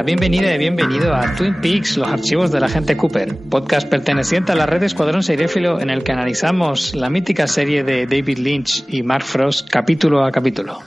Hola, bienvenida y bienvenido a Twin Peaks, los archivos de la gente Cooper, podcast perteneciente a la red Escuadrón Seriéfilo en el que analizamos la mítica serie de David Lynch y Mark Frost capítulo a capítulo.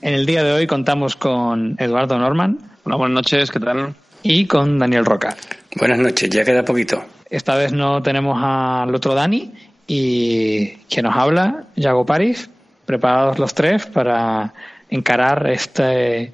En el día de hoy contamos con Eduardo Norman. Hola, buenas noches, ¿qué tal? Y con Daniel Roca. Buenas noches, ya queda poquito. Esta vez no tenemos al otro Dani y quien nos habla, Yago París, preparados los tres para encarar este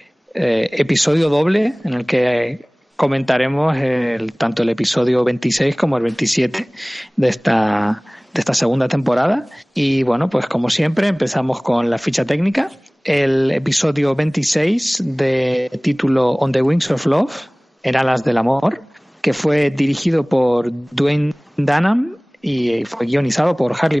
eh, episodio doble en el que comentaremos el, tanto el episodio 26 como el 27 de esta, de esta segunda temporada. Y bueno, pues como siempre empezamos con la ficha técnica. El episodio 26 de título On the Wings of Love, En alas del amor, que fue dirigido por Dwayne Dunham y fue guionizado por Harley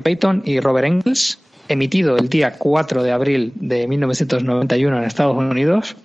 Payton y Robert Engels, emitido el día 4 de abril de 1991 en Estados Unidos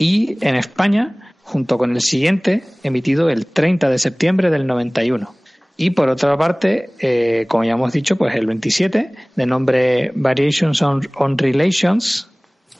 y en España, junto con el siguiente, emitido el 30 de septiembre del 91. Y por otra parte, eh, como ya hemos dicho, pues el 27, de nombre Variations on, on Relations,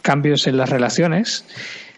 Cambios en las Relaciones,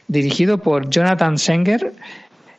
dirigido por Jonathan Senger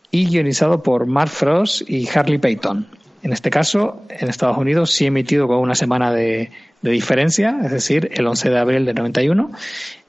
y guionizado por Mark Frost y Harley Payton. En este caso, en Estados Unidos sí emitido con una semana de, de diferencia, es decir, el 11 de abril del 91,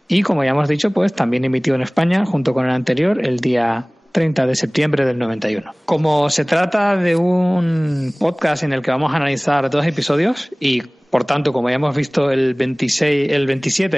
y como ya hemos dicho, pues también emitió en España, junto con el anterior, el día 30 de septiembre del 91. Como se trata de un podcast en el que vamos a analizar dos episodios y por tanto, como ya hemos visto el 26, el 27,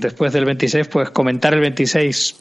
después del 26, pues comentar el 26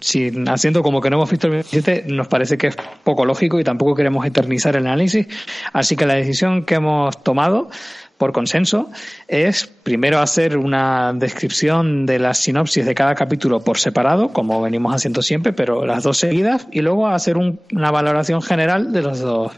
sin, haciendo como que no hemos visto el 27 nos parece que es poco lógico y tampoco queremos eternizar el análisis. Así que la decisión que hemos tomado por consenso es primero hacer una descripción de la sinopsis de cada capítulo por separado, como venimos haciendo siempre, pero las dos seguidas, y luego hacer una valoración general de los dos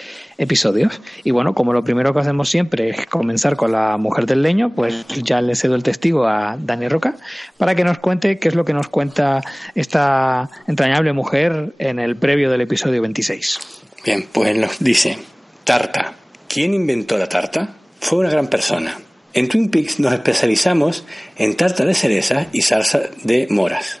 episodios. Y bueno, como lo primero que hacemos siempre es comenzar con la mujer del leño, pues ya le cedo el testigo a Dani Roca para que nos cuente qué es lo que nos cuenta esta entrañable mujer en el previo del episodio 26. Bien, pues nos dice, tarta. ¿Quién inventó la tarta? Fue una gran persona. En Twin Peaks nos especializamos en tarta de cereza y salsa de moras.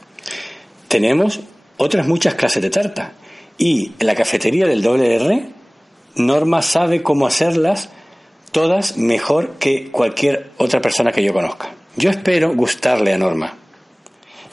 Tenemos otras muchas clases de tarta y en la cafetería del WR Norma sabe cómo hacerlas todas mejor que cualquier otra persona que yo conozca. Yo espero gustarle a Norma.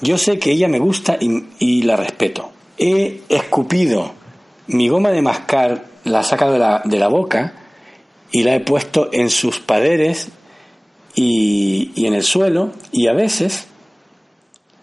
Yo sé que ella me gusta y, y la respeto. He escupido mi goma de mascar, la he sacado de la, de la boca y la he puesto en sus paderes y, y en el suelo y a veces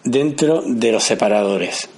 dentro de los separadores.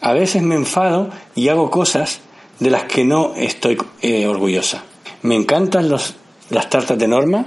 A veces me enfado y hago cosas de las que no estoy eh, orgullosa. Me encantan los, las tartas de Norma,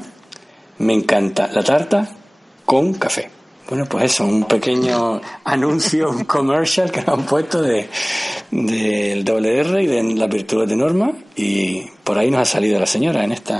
me encanta la tarta con café. Bueno, pues eso, un pequeño anuncio, un commercial que nos han puesto de del WR y de las virtudes de Norma y por ahí nos ha salido la señora en este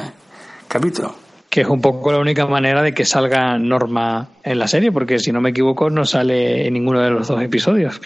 capítulo. Que es un poco la única manera de que salga Norma en la serie, porque si no me equivoco no sale en ninguno de los dos episodios.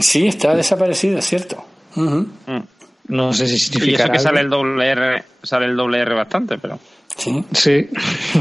Sí, está desaparecida, es cierto. No sé si significa. Y eso que sale el doble R, sale el doble R bastante, pero. Sí. Sí.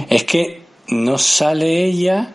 Es que no sale ella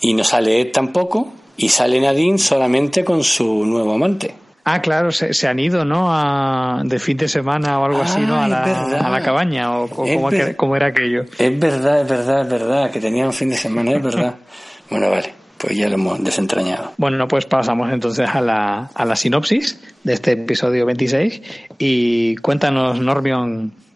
y no sale Ed tampoco y sale Nadine solamente con su nuevo amante. Ah, claro, se, se han ido, ¿no? A, de fin de semana o algo así, ¿no? A la, a la cabaña o, o como, era aquello. Es verdad, es verdad, es verdad, que tenían fin de semana, es verdad. bueno, vale, pues ya lo hemos desentrañado. Bueno, pues pasamos entonces a la, a la sinopsis de este episodio 26 y cuéntanos, Normion,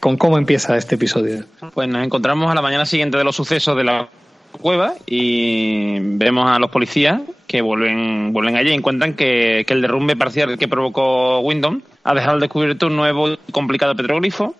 con cómo empieza este episodio. Pues nos encontramos a la mañana siguiente de los sucesos de la cueva y vemos a los policías que vuelven, vuelven allí y encuentran que, que el derrumbe parcial que provocó Wyndham ha dejado al descubierto un nuevo y complicado petroglifo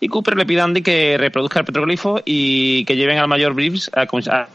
y Cooper le pide a Andy que reproduzca el petroglifo y que lleven al mayor Briefs a,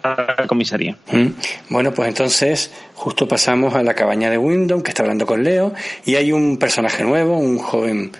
la comisaría. Mm. Bueno, pues entonces justo pasamos a la cabaña de Wyndham, que está hablando con Leo, y hay un personaje nuevo, un joven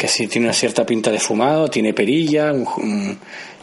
que sí tiene una cierta pinta de fumado, tiene perilla, un,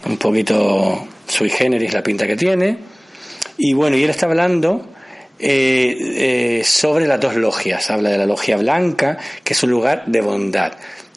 un poquito sui generis la pinta que tiene. Y bueno, y él está hablando eh, eh, sobre las dos logias. Habla de la logia blanca, que es un lugar de bondad,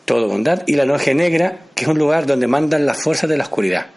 todo bondad, y la logia negra, que es un lugar donde mandan las fuerzas de la oscuridad,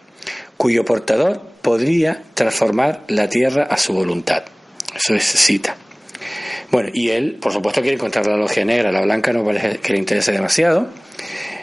cuyo portador podría transformar la tierra a su voluntad. Eso es cita. Bueno, y él, por supuesto, quiere encontrar la logia negra, la blanca no parece que le interese demasiado.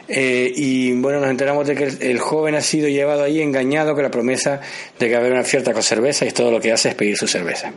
Eh, y bueno, nos enteramos de que el, joven ha sido llevado allí engañado con la promesa de que haber una fiesta con cerveza y todo lo que hace es pedir su cerveza.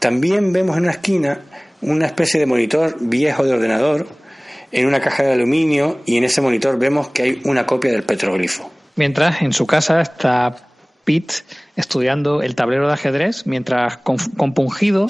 También vemos en una esquina una especie de monitor viejo de ordenador en una caja de aluminio y en ese monitor vemos que hay una copia del petroglifo. Mientras en su casa está Pete estudiando el tablero de ajedrez mientras compungido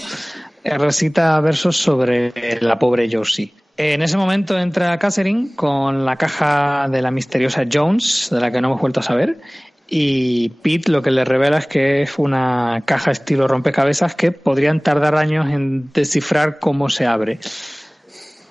recita versos sobre la pobre Josie. En ese momento entra Catherine con la caja de la misteriosa Jones, de la que no hemos vuelto a saber, y Pete lo que le revela es que es una caja estilo rompecabezas que podrían tardar años en descifrar cómo se abre.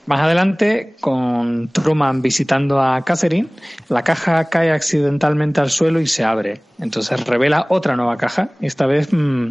Más adelante, con Truman visitando a Catherine, la caja cae accidentalmente al suelo y se abre. Entonces revela otra nueva caja. Esta vez mm,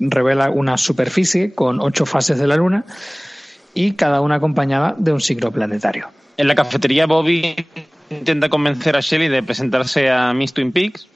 revela una superficie con ocho fases de la Luna y cada una acompañada de un signo planetario. En la cafetería, Bobby intenta convencer a Shelly de presentarse a Miss Twin Peaks,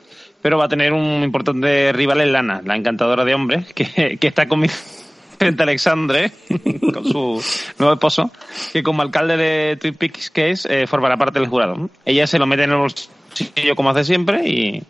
pero va a tener un importante rival en Lana, la encantadora de hombres, que, está con frente Alexandre, con su nuevo esposo, que como alcalde de Twin Peaks que es, eh, formará parte del jurado. Ella se lo mete en el bolsillo como hace siempre y,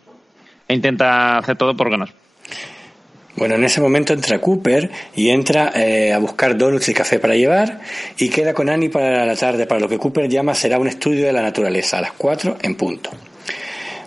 e intenta hacer todo por ganar. Bueno, en ese momento entra Cooper y entra eh, a buscar donuts y café para llevar y queda con Annie para la tarde, para lo que Cooper llama será un estudio de la naturaleza, a las 4 en punto.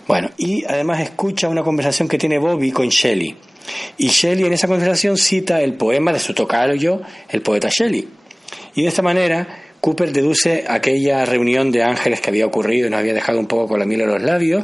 Bueno, y además escucha una conversación que tiene Bobby con Shelley. Y Shelley en esa conversación cita el poema de su tocayo, el poeta Shelley. Y de esta manera Cooper deduce aquella reunión de ángeles que había ocurrido y nos había dejado un poco con la miel en los labios,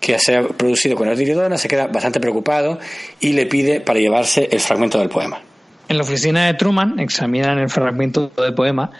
que se ha producido con Dona, se queda bastante preocupado y le pide para llevarse el fragmento del poema. En la oficina de Truman examinan el fragmento del poema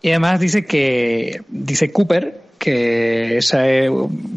y además dice que dice Cooper que ese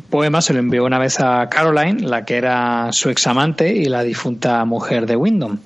poema se lo envió una vez a Caroline, la que era su examante y la difunta mujer de Wyndham.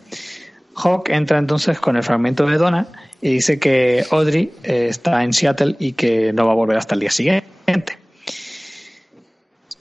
Hawk entra entonces con el fragmento de Donna y dice que Audrey eh, está en Seattle y que no va a volver hasta el día siguiente.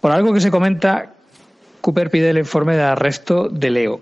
Por algo que se comenta, Cooper pide el informe de arresto de Leo.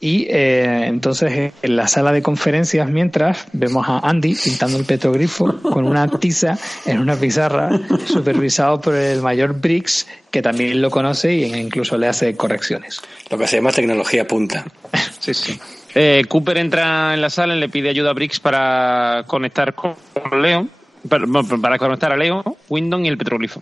Y eh, entonces en la sala de conferencias, mientras vemos a Andy pintando el petrogrifo con una tiza en una pizarra, supervisado por el mayor Briggs, que también lo conoce y incluso le hace correcciones. Lo que se llama tecnología punta. sí, sí. Eh, Cooper entra en la sala y le pide ayuda a Briggs para conectar con Leo. Para, conectar a Leo, Windon y el petroglifo.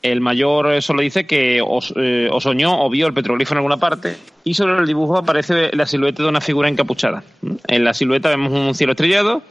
El mayor eh, solo dice que os, eh, o soñó o vio el petroglifo en alguna parte y sobre el dibujo aparece la silueta de una figura encapuchada. En la silueta vemos un cielo estrellado,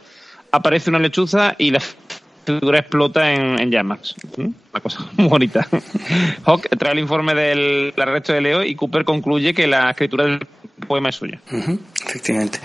aparece una lechuza y la figura explota en, llamas. Una cosa muy bonita. Hawk trae el informe del arresto de Leo y Cooper concluye que la escritura del poema es suya. efectivamente.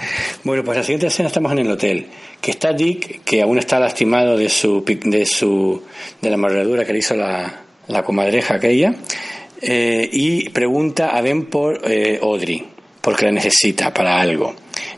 Bueno, pues la siguiente escena estamos en el hotel, que está Dick, que aún está lastimado de su de su de la mordedura que le hizo la, la comadreja aquella, eh, y pregunta a Ben por eh, Audrey, porque la necesita para algo.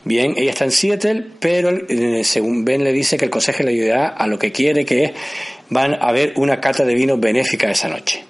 Bien, ella está en Seattle, pero eh, según Ben le dice que el consejo le ayudará a lo que quiere, que es van a haber una cata de vino benéfica esa noche.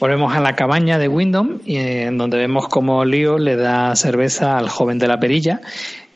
Volvemos a la cabaña de Wyndham, en donde vemos como Leo le da cerveza al joven de la perilla,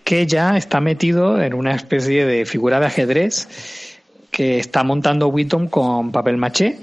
que ya está metido en una especie de figura de ajedrez que está montando Wyndham con papel maché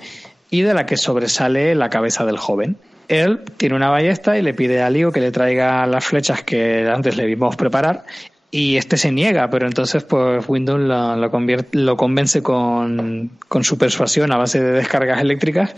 y de la que sobresale la cabeza del joven él tiene una ballesta y le pide a Leo que le traiga las flechas que antes le vimos preparar y este se niega, pero entonces pues Windows lo, lo convence con, su persuasión a base de descargas eléctricas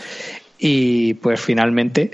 y pues finalmente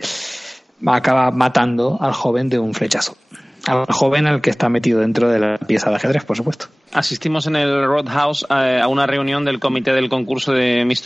acaba matando al joven de un flechazo. Al joven al que está metido dentro de la pieza de ajedrez, por supuesto. Asistimos en el Roadhouse a, a una reunión del comité del concurso de Miss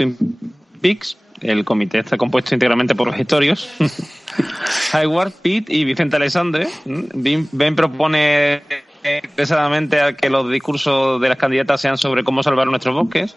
Peaks. El comité está compuesto íntegramente por los historios. Hayward, Pete y Vicente Alexandre. Ben, propone expresadamente a que los discursos de las candidatas sean sobre cómo salvar nuestros bosques.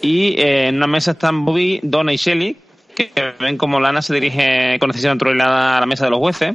Y eh, en una mesa están Bobby, Donna y Shelley, que ven como Lana se dirige con decisión naturalidad a la mesa de los jueces.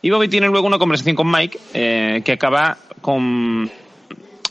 Y Bobby tiene luego una conversación con Mike eh, que acaba con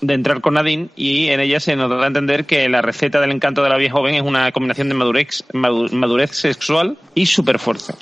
de entrar con Nadine y en ella se nos da a entender que la receta del encanto de la vieja joven es una combinación de madurez, madurez sexual y superfuerza.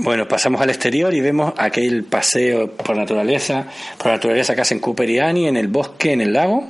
Bueno, pasamos al exterior y vemos aquel paseo por naturaleza, por naturaleza que hacen Cooper y Annie en el bosque, en el lago.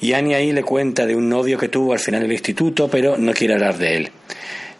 Y Annie ahí le cuenta de un novio que tuvo al final del instituto, pero no quiere hablar de él.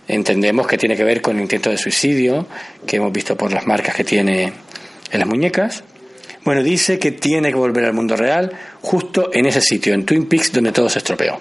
Entendemos que tiene que ver con el intento de suicidio, que hemos visto por las marcas que tiene en las muñecas. Bueno, dice que tiene que volver al mundo real justo en ese sitio, en Twin Peaks, donde todo se estropeó.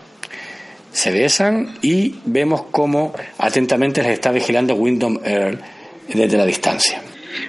Se besan y vemos cómo atentamente les está vigilando Wyndham Earl desde la distancia.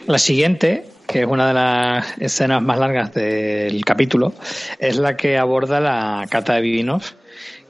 La siguiente, que es una de las escenas más largas del capítulo, es la que aborda la cata de vinos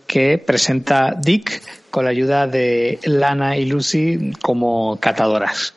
que presenta Dick con la ayuda de Lana y Lucy como catadoras.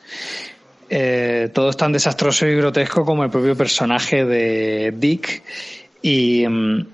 Eh, todo es tan desastroso y grotesco como el propio personaje de Dick. Y mm,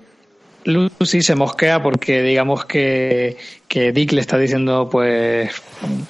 Lucy se mosquea porque digamos que, que Dick le está diciendo pues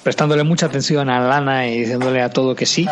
prestándole mucha atención a Lana y diciéndole a todo que sí,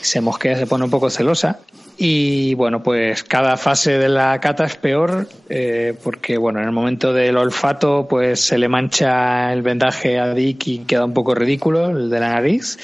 se mosquea, se pone un poco celosa. Y bueno, pues cada fase de la cata es peor eh, porque bueno, en el momento del olfato pues se le mancha el vendaje a Dick y queda un poco ridículo el de la nariz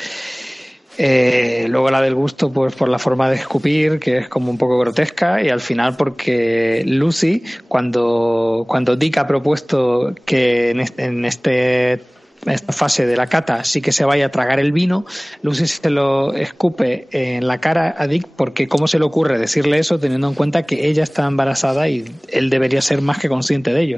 eh, luego la del gusto, pues por la forma de escupir, que es como un poco grotesca, y al final porque Lucy, cuando, cuando Dick ha propuesto que en este, en este esta fase de la cata sí que se vaya a tragar el vino, Lucy se lo escupe en la cara a Dick porque cómo se le ocurre decirle eso teniendo en cuenta que ella está embarazada y él debería ser más que consciente de ello.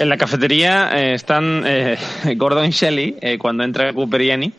En la cafetería eh, están eh, Gordon y Shelley eh, cuando entra Cooper y Annie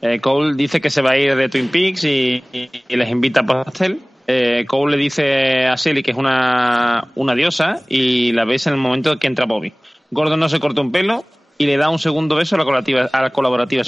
eh, Cole dice que se va a ir de Twin Peaks y, les invita a pastel. Eh, Cole le dice a Shelly que es una, una diosa y la ves en el momento que entra Bobby. Gordon no se corta un pelo y le da un segundo beso a la colaborativa, a la colaborativa.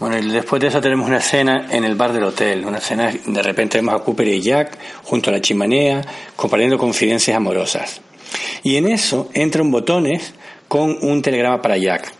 Bueno, y después de eso tenemos una escena en el bar del hotel, una escena de repente vemos a Cooper y Jack junto a la chimenea compartiendo confidencias amorosas. Y en eso entra un botones con un telegrama para Jack.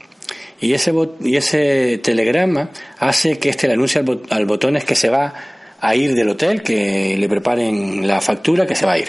Y ese, y ese telegrama hace que este le anuncie al, bot al botones que se va a ir del hotel, que le preparen la factura, que se va a ir.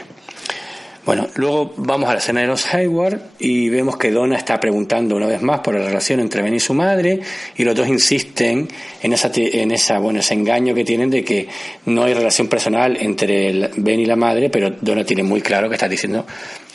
Bueno, luego vamos a la escena de los Hayward y vemos que Donna está preguntando una vez más por la relación entre Ben y su madre y los dos insisten en esa, en esa bueno, ese engaño que tienen de que no hay relación personal entre Ben y la madre, pero Donna tiene muy claro que está diciendo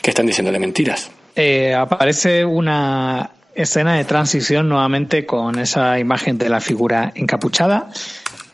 que están diciéndole mentiras. Eh, aparece una escena de transición nuevamente con esa imagen de la figura encapuchada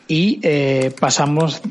y eh, pasamos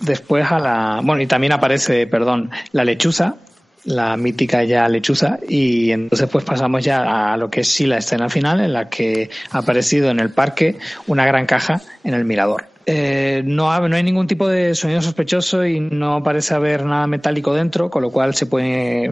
después a la bueno y también aparece perdón la lechuza la mítica ya lechuza y entonces pues pasamos ya a lo que es sí la escena final en la que ha aparecido en el parque una gran caja en el mirador. Eh, no, no hay ningún tipo de sonido sospechoso y no parece haber nada metálico dentro, con lo cual se puede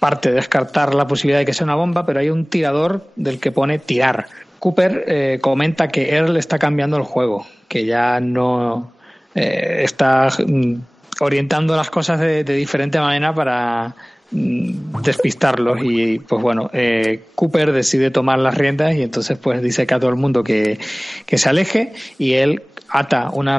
parte descartar la posibilidad de que sea una bomba, pero hay un tirador del que pone tirar. Cooper eh, comenta que Earl está cambiando el juego, que ya no eh, está mm, orientando las cosas de, diferente manera para mm, despistarlos y pues bueno eh, Cooper decide tomar las riendas y entonces pues dice que a todo el mundo que, que se aleje y él ata una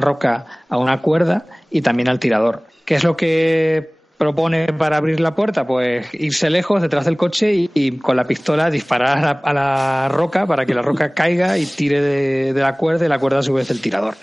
roca a una cuerda y también al tirador. ¿Qué es lo que propone para abrir la puerta? Pues irse lejos detrás del coche y, y con la pistola disparar a la, a la, roca para que la roca caiga y tire de, de, la cuerda y la cuerda a su vez del tirador.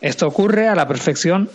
Esto ocurre a la perfección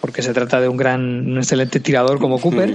porque se trata de un gran, un excelente tirador como Cooper.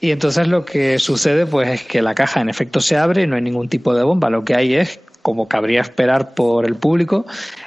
Y entonces lo que sucede pues es que la caja en efecto se abre y no hay ningún tipo de bomba. Lo que hay es, como cabría esperar por el público,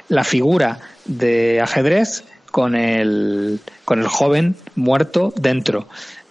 la figura de ajedrez con el, con el joven muerto dentro.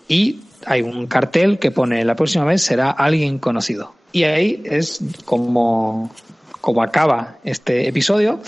Y hay un cartel que pone la próxima vez será alguien conocido. Y ahí es como, como acaba este episodio.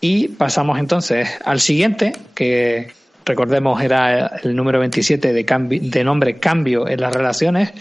Y pasamos entonces al siguiente, que recordemos era el número 27 de, de nombre Cambio en las relaciones.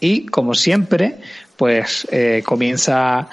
Y como siempre, pues eh, comienza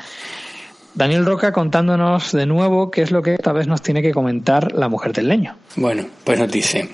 Daniel Roca contándonos de nuevo qué es lo que esta vez nos tiene que comentar la mujer del leño. Bueno, pues nos dice,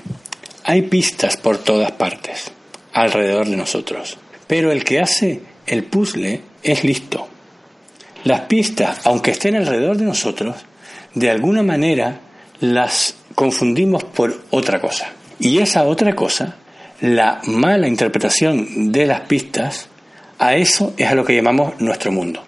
hay pistas por todas partes, alrededor de nosotros, pero el que hace el puzzle es listo. Las pistas, aunque estén alrededor de nosotros, de alguna manera las confundimos por otra cosa. Y esa otra cosa, la mala interpretación de las pistas, a eso es a lo que llamamos nuestro mundo.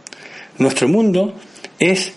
Nuestro mundo es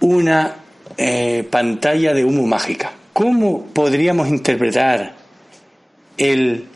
una eh, pantalla de humo mágica. ¿Cómo podríamos interpretar el,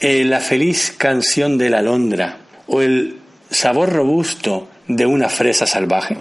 eh, la feliz canción de la alondra o el sabor robusto de una fresa salvaje?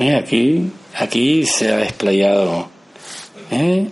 Eh, aquí, aquí se ha desplayado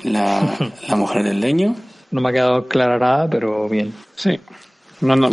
la, la mujer del leño. No me ha quedado clara nada, pero bien. Sí. No, no,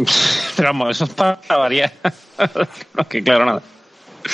pero vamos, eso es para variar. no que claro nada.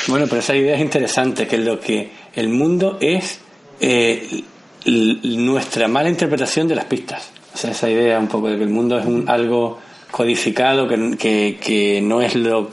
Bueno, pero esa idea es interesante, que lo que el mundo es eh, nuestra mala interpretación de las pistas. O sea, esa idea un poco de que el mundo es un, algo codificado que, que, no es lo,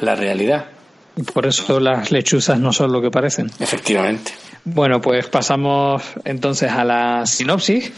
la realidad. Por eso las lechuzas no son lo que parecen. Efectivamente. Bueno, pues pasamos entonces a la sinopsis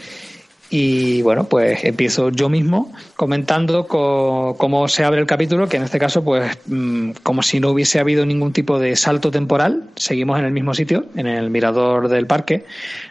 y bueno, pues empiezo yo mismo comentando cómo se abre el capítulo, que en este caso, pues mm, como si no hubiese habido ningún tipo de salto temporal, seguimos en el mismo sitio, en el mirador del parque,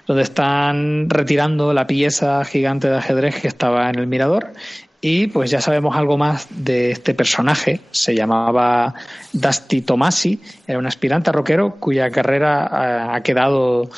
donde están retirando la pieza gigante de ajedrez que estaba en el mirador. Y pues ya sabemos algo más de este personaje. Se llamaba Dusty Tomasi, era un aspirante rockero cuya carrera ha quedado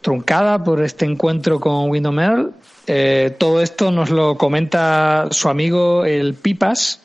truncada por este encuentro con Windom Earl eh, todo esto nos lo comenta su amigo el Pipas.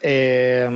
Eh,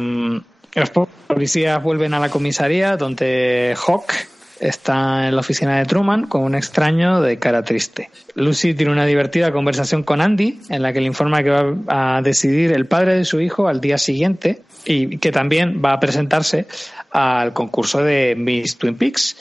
los policías vuelven a la comisaría donde Hawk está en la oficina de Truman con un extraño de cara triste. Lucy tiene una divertida conversación con Andy en la que le informa que va a decidir el padre de su hijo al día siguiente y que también va a presentarse al concurso de Miss Twin Peaks.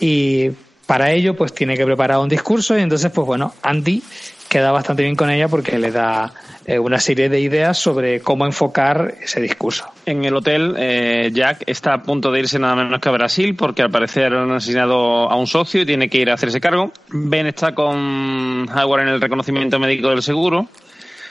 Y para ello, pues tiene que preparar un discurso y entonces, pues bueno, Andy queda bastante bien con ella porque le da eh, una serie de ideas sobre cómo enfocar ese discurso. En el hotel, eh, Jack está a punto de irse nada menos que a Brasil porque al parecer han asesinado a un socio y tiene que ir a hacerse cargo. Ben está con Howard en el reconocimiento médico del seguro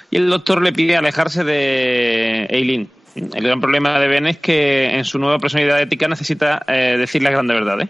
y el doctor le pide alejarse de Eileen. El gran problema de Ben es que en su nueva personalidad ética necesita eh, decir las grandes verdades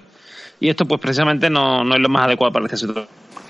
y esto pues precisamente no, no es lo más adecuado para esta situación.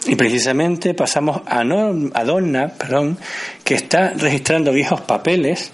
Y precisamente pasamos a, a Donna, perdón, que está registrando viejos papeles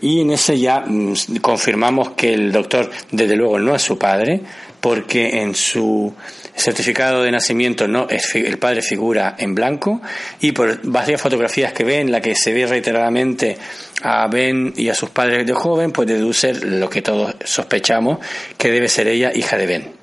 y en ese ya mm, confirmamos que el doctor desde luego no es su padre porque en su certificado de nacimiento no es el padre figura en blanco y por varias fotografías que ven, la que se ve reiteradamente a Ben y a sus padres de joven, pues deduce lo que todos sospechamos que debe ser ella hija de Ben.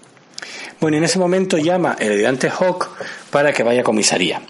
Bueno, en ese momento llama el ayudante Hawk para que vaya a comisaría.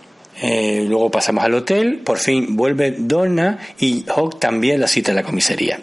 Eh, luego pasamos al hotel, por fin vuelve Donna y Hawk también la cita en la comisaría.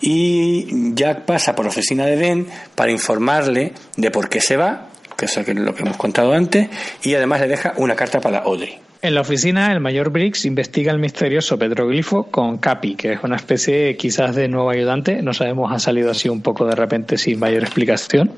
Y Jack pasa por la oficina de Ben para informarle de por qué se va, que es lo que hemos contado antes, y además le deja una carta para Audrey. En la oficina, el mayor Briggs investiga el misterioso petroglifo con Capi, que es una especie quizás de nuevo ayudante. No sabemos, ha salido así un poco de repente sin mayor explicación.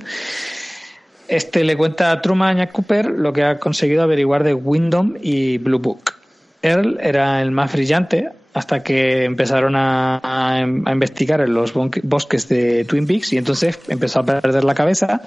Este le cuenta a Truman y a Cooper lo que ha conseguido averiguar de Wyndham y Blue Book. Earl era el más brillante hasta que empezaron a, investigar en los bosques de Twin Peaks y entonces empezó a perder la cabeza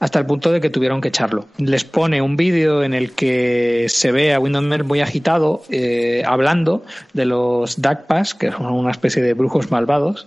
hasta el punto de que tuvieron que echarlo. Les pone un vídeo en el que se ve a Wyndham muy agitado eh, hablando de los Pass, que son una especie de brujos malvados,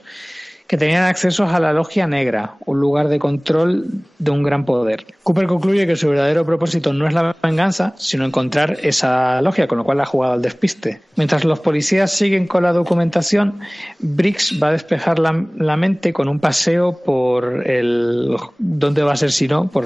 que tenían acceso a la Logia Negra, un lugar de control de un gran poder. Cooper concluye que su verdadero propósito no es la venganza, sino encontrar esa logia, con lo cual ha jugado al despiste. Mientras los policías siguen con la documentación, Briggs va a despejar la, mente con un paseo por el... ¿Dónde va a ser si no? Por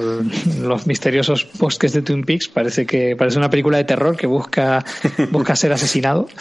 los misteriosos bosques de Twin Peaks. Parece que parece una película de terror que busca, busca ser asesinado.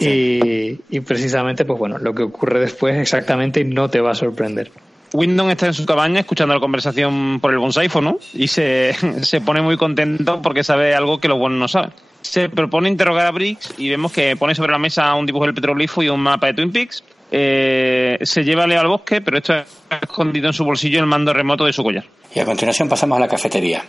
Y, y precisamente, pues bueno, lo que ocurre después exactamente no te va a sorprender. Wyndon está en su cabaña escuchando la conversación por el bonsáifono y se, se pone muy contento porque sabe algo que los buenos no saben. Se propone interrogar a Briggs y vemos que pone sobre la mesa un dibujo del petroglifo y un mapa de Twin Peaks. Eh, se lleva a Leo al bosque, pero esto es escondido en su bolsillo el mando remoto de su collar. Y a continuación pasamos a la cafetería.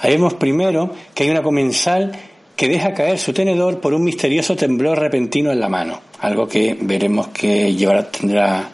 Ahí vemos primero que hay una comensal que deja caer su tenedor por un misterioso temblor repentino en la mano, algo que veremos que llevará, tendrá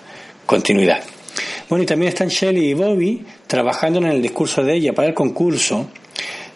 continuidad. Bueno, y también están Shelly y Bobby trabajando en el discurso de ella para el concurso,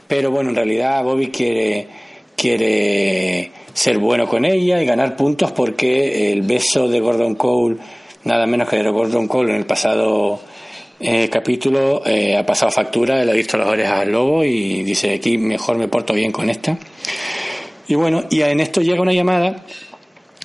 pero bueno, en realidad Bobby quiere, quiere ser bueno con ella y ganar puntos porque el beso de Gordon Cole, nada menos que de Gordon Cole en el pasado eh, capítulo, ha pasado factura, le ha visto las orejas al lobo y dice aquí mejor me porto bien con esta. Y bueno, y en esto llega una llamada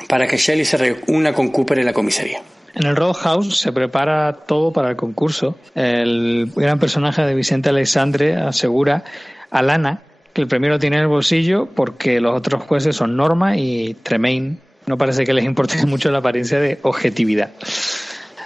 para que Shelly se reúna con Cooper en la comisaría. En el Roadhouse se prepara todo para el concurso. El gran personaje de Vicente Alexandre asegura a Lana que el premio lo tiene en el bolsillo porque los otros jueces son Norma y Tremaine. No parece que les importe mucho la apariencia de objetividad.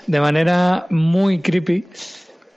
De manera muy creepy,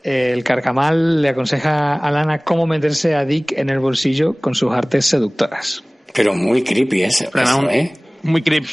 el carcamal le aconseja a Lana cómo meterse a Dick en el bolsillo con sus artes seductoras. Pero muy creepy ese, eso, ¿eh? Muy creepy,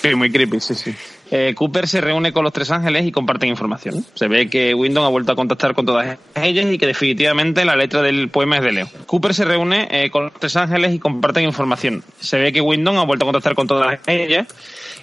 sí, muy creepy, sí, sí. Eh, Cooper se reúne con los tres ángeles y comparten información. Se ve que Wyndon ha vuelto a contactar con todas ellas y que definitivamente la letra del poema es de Leo. Cooper se reúne eh, con los tres ángeles y comparten información. Se ve que Wyndon ha vuelto a contactar con todas ellas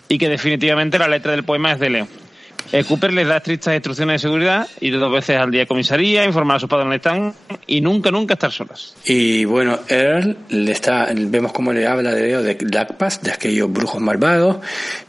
y que definitivamente la letra del poema es de Leo. Eh, Cooper les da estrictas instrucciones de seguridad, ir dos veces al día a comisaría, informar a sus padres dónde están y nunca, nunca estar solas. Y bueno, Earl le está, vemos cómo le habla de Leo de Black Pass, de aquellos brujos malvados,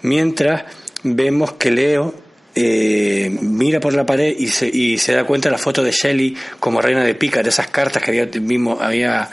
mientras vemos que Leo eh, mira por la pared y se, y se da cuenta de la foto de Shelley como reina de pica, de esas cartas que había, mismo había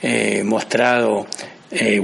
eh, mostrado eh.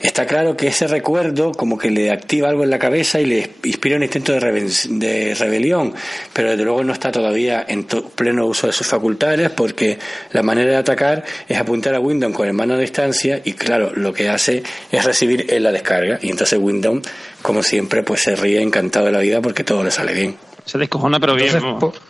Está claro que ese recuerdo como que le activa algo en la cabeza y le inspira un instinto de, de rebelión, pero desde luego no está todavía en pleno uso de sus facultades porque la manera de atacar es apuntar a Wyndham con el mano a distancia y claro, lo que hace es recibir en la descarga y entonces Wyndham, como siempre, pues se ríe encantado de la vida porque todo le sale bien. Se descojona pero bien. Entonces,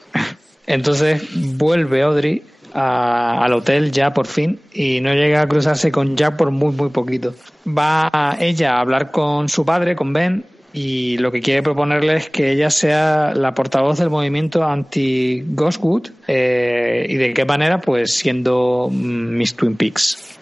entonces vuelve Audrey al hotel ya por fin y no llega a cruzarse con Jack por muy muy poquito. Va ella a hablar con su padre, con Ben, y lo que quiere proponerle es que ella sea la portavoz del movimiento anti-Ghostwood eh, y de qué manera, pues siendo mm, Miss Twin Peaks.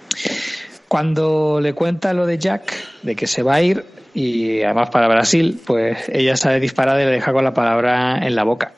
Cuando le cuenta lo de Jack, de que se va a ir, y además para Brasil, pues ella sale disparada y le deja con la palabra en la boca.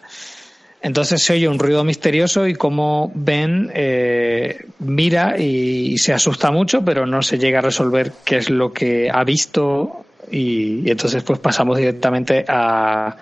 Entonces se oye un ruido misterioso y como Ben eh, mira y, se asusta mucho, pero no se llega a resolver qué es lo que ha visto y, entonces pues pasamos directamente a,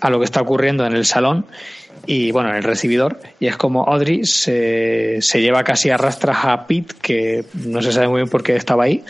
a, lo que está ocurriendo en el salón y bueno, en el recibidor y es como Audrey se, se lleva casi a rastras a Pete, que no se sabe muy bien por qué estaba ahí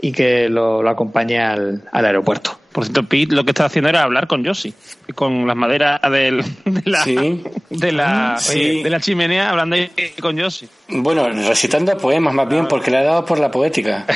y que lo, lo acompaña al, al aeropuerto. Por cierto, Pete lo que estaba haciendo era hablar con Josie, con las maderas del, de, la, de, la, de la chimenea, hablando con Josie. Bueno, recitando poemas más bien, porque le ha dado por la poética.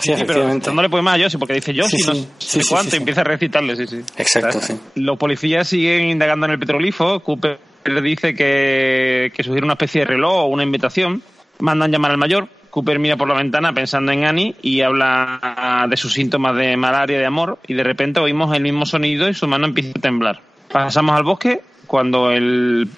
Sí, efectivamente. le poemas a Josie, porque dice Josie, no sé cuánto, y empieza a recitarle, sí, sí. Exacto, sí. Los policías siguen indagando en el petrolifo, Cooper le dice que, que sugiere una especie de reloj o una invitación, mandan llamar al mayor, Cooper mira por la ventana pensando en Annie y habla de sus síntomas de malaria, de amor, y de repente oímos el mismo sonido y su mano empieza a temblar. Pasamos al bosque cuando el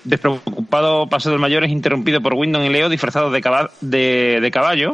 despreocupado paseo del mayor es interrumpido por Windon y Leo disfrazados de, caballo, de, caballo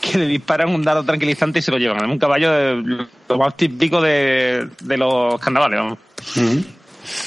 que le disparan un dado tranquilizante y se lo llevan. Un caballo de, lo más típico de, los carnavales.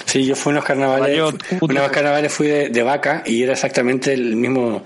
Sí, yo fui a unos carnavales, unos carnavales fui de, de, vaca y era exactamente el mismo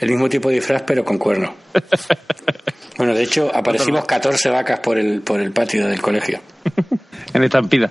el mismo tipo de disfraz, pero con cuernos. bueno, de hecho, aparecimos 14 vacas por el, por el patio del colegio. en estampida.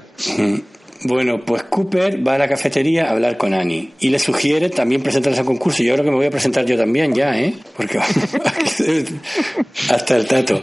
Bueno, pues Cooper va a la cafetería a hablar con Annie y le sugiere también presentarse al concurso. Yo creo que me voy a presentar yo también ya, ¿eh? Porque hasta el tato.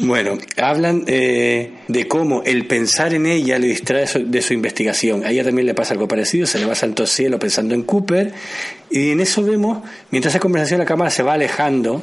Bueno, hablan eh, de cómo el pensar en ella le distrae de su investigación. A ella también le pasa algo parecido, se le va santo cielo pensando en Cooper y en eso vemos, mientras esa conversación la cámara se va alejando,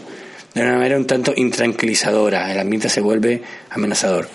de una manera un tanto intranquilizadora, el ambiente se vuelve amenazador.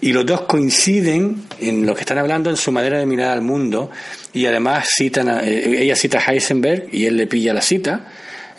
Y los dos coinciden en lo que están hablando, en su manera de mirar al mundo, y además citan eh, ella cita a Heisenberg y él le pilla la cita,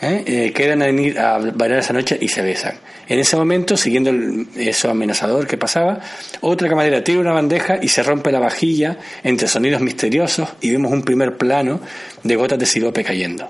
¿eh? Eh, quedan a venir a bailar esa noche y se besan. En ese momento, siguiendo eso amenazador que pasaba, otra camarera tira una bandeja y se rompe la vajilla entre sonidos misteriosos y vemos un primer plano de gotas de sirope cayendo.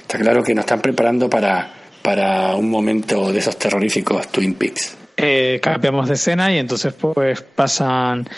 Está claro que nos están preparando para, para un momento de esos terroríficos Twin Peaks. Eh, cambiamos de escena y entonces pues pasan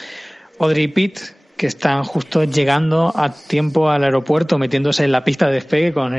Audrey y Pete que están justo llegando a tiempo al aeropuerto, metiéndose en la pista de despegue con,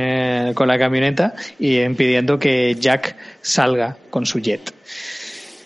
con la camioneta y impidiendo que Jack salga con su jet.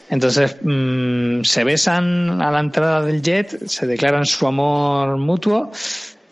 Entonces mm, se besan a la entrada del jet, se declaran su amor mutuo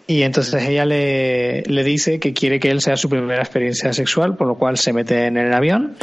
y entonces ella le, le dice que quiere que él sea su primera experiencia sexual, por lo cual se mete en el avión.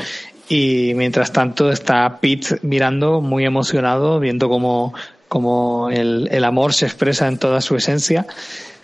Y mientras tanto está Pete mirando muy emocionado, viendo cómo como el, el amor se expresa en toda su esencia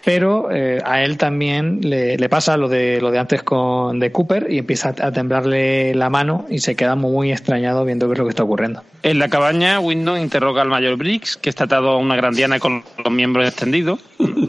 pero eh, a él también le, pasa lo de lo de antes con de Cooper y empieza a temblarle la mano y se queda muy extrañado viendo lo que está ocurriendo. En la cabaña, Windon interroga al mayor Briggs, que está atado a una gran diana con los miembros extendidos.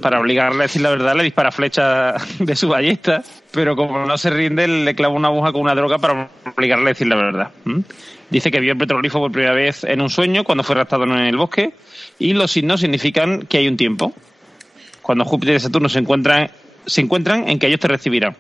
Para obligarle a decir la verdad, le dispara flecha de su ballesta, pero como no se rinde, le clava una aguja con una droga para obligarle a decir la verdad. Dice que vio el petrolífero por primera vez en un sueño cuando fue raptado en el bosque y los signos significan que hay un tiempo cuando Júpiter y Saturno se encuentran, se encuentran en que ellos te recibirán.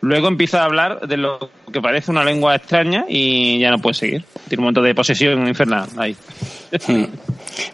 Luego empieza a hablar de lo que parece una lengua extraña y ya no puede seguir. Tiene un momento de posesión infernal ahí.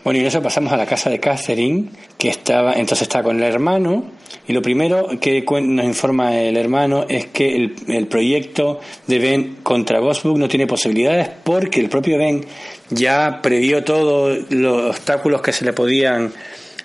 Bueno, y eso pasamos a la casa de Catherine, que estaba, entonces está con el hermano, y lo primero que nos informa el hermano es que el, el proyecto de Ben contra Gosbook no tiene posibilidades porque el propio Ben ya previó todos los obstáculos que se le podían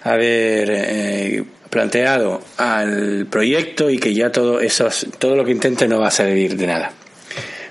haber eh, planteado al proyecto y que ya todo, esos, todo lo que intente no va a servir de nada.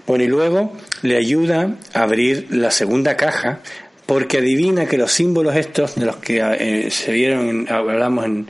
Bueno, y luego le ayuda a abrir la segunda caja porque adivina que los símbolos estos de los que eh, se vieron, hablamos en,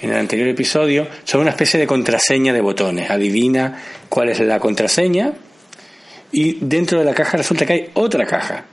en el anterior episodio, son una especie de contraseña de botones. Adivina cuál es la contraseña y dentro de la caja resulta que hay otra caja.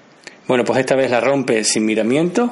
Bueno, pues esta vez la rompe sin miramiento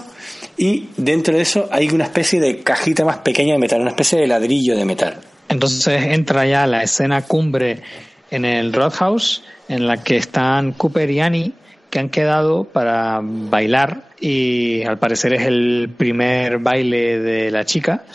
y dentro de eso hay una especie de cajita más pequeña de metal, una especie de ladrillo de metal. Entonces entra ya la escena cumbre en el Roadhouse, en la que están Cooper y Annie, que han quedado para bailar y al parecer es el primer baile de la chica.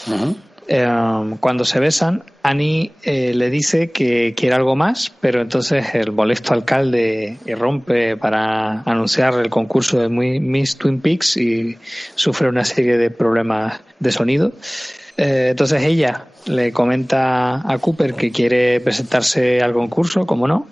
Em, cuando se besan, Annie eh, le dice que quiere algo más, pero entonces el molesto alcalde irrumpe para anunciar el concurso de Miss Twin Peaks y sufre una serie de problemas de sonido. Eh, entonces ella le comenta a Cooper que quiere presentarse al concurso, como no,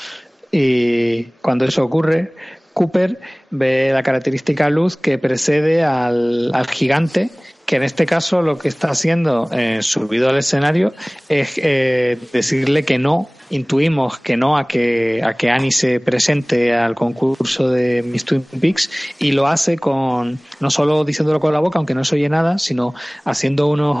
y cuando eso ocurre, Cooper ve la característica luz que precede al, al gigante que en este caso lo que está haciendo eh, subido al escenario es eh, decirle que no, intuimos que no a que, a que Annie se presente al concurso de Miss Twin Peaks y lo hace con, no solo diciéndolo con la boca, aunque no se oye nada, sino haciendo unos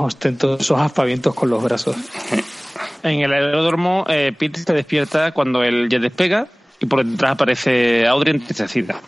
ostentosos aspavientos con los brazos. En el aeródromo, eh, Pete se despierta cuando el jet despega y por detrás aparece Audrey entristecida.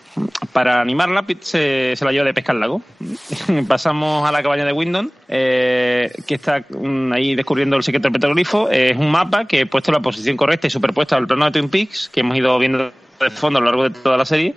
Para animarla, se, se, la lleva de pesca al lago. Pasamos a la cabaña de Windon, eh, que está mm, ahí descubriendo el secreto del petroglifo. es un mapa que, puesto en la posición correcta y superpuesto al plano de Twin Peaks, que hemos ido viendo de fondo a lo largo de toda la serie,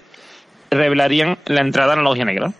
revelarían la entrada a la logia negra.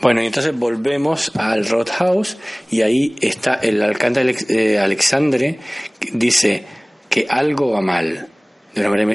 Bueno, y entonces volvemos al Roadhouse y ahí está el alcalde eh, Alexandre, que dice que algo va mal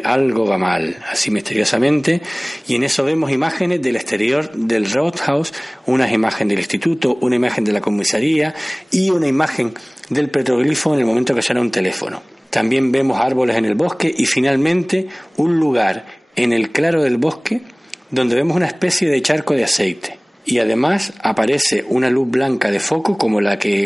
algo va mal, así misteriosamente, y en eso vemos imágenes del exterior del Roadhouse, una imagen del instituto, una imagen de la comisaría y una imagen del petroglifo en el momento que suena un teléfono. También vemos árboles en el bosque y finalmente un lugar en el claro del bosque donde vemos una especie de charco de aceite y además aparece una luz blanca de foco como la que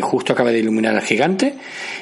justo acaba de iluminar al gigante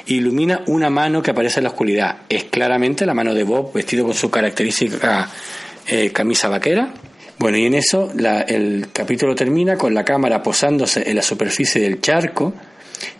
ilumina una mano que aparece en la oscuridad. Es claramente la mano de Bob vestido con su característica eh, camisa vaquera. Bueno, y en eso el capítulo termina con la cámara posándose en la superficie del charco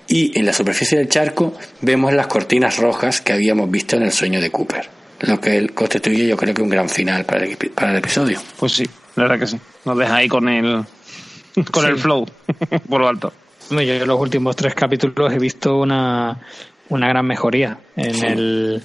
y en la superficie del charco vemos las cortinas rojas que habíamos visto en el sueño de Cooper. lo que constituye yo creo que un gran final para el, para el episodio. Pues sí, la verdad que sí. Nos deja ahí con el, con el flow por lo alto. Yo en los últimos tres capítulos he visto una, una gran mejoría. En el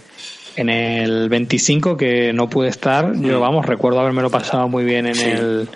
en el 25 que no pude estar, yo mm. vamos, recuerdo haberme lo pasado muy bien en el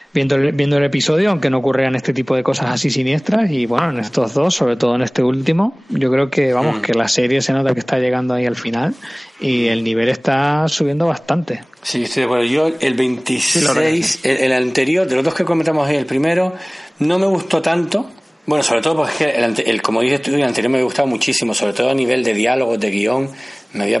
viendo el, viendo el episodio, aunque no ocurrieran este tipo de cosas así siniestras. Y bueno, en estos dos, sobre todo en este último, yo creo que, vamos, mm. que la serie se nota que está llegando ahí al final y el nivel está subiendo bastante. Sí, estoy de acuerdo. Yo, el 26, el, anterior, de los dos que comentamos ahí, el primero, no me gustó tanto. Bueno, sobre todo porque el, como dices tú, el anterior me gustaba muchísimo, sobre todo a nivel de diálogos, de guion, me había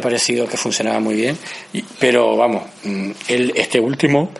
parecido que funcionaba muy bien. pero vamos, mm, el, este último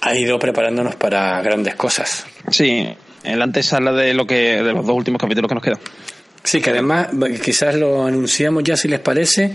ha ido preparándonos para grandes cosas. Sí, el antesala de lo que de los dos últimos capítulos que nos quedan. Sí, que además quizás lo anunciamos ya si les parece.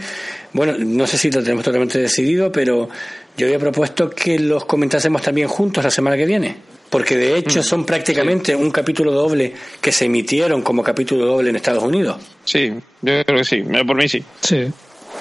Bueno, no sé si lo tenemos totalmente decidido, pero yo había propuesto que los comentásemos también juntos la semana que viene. Porque de hecho mm. son prácticamente un capítulo doble que se emitieron como capítulo doble en Estados Unidos. Sí, yo creo que sí. Por mí sí. Sí.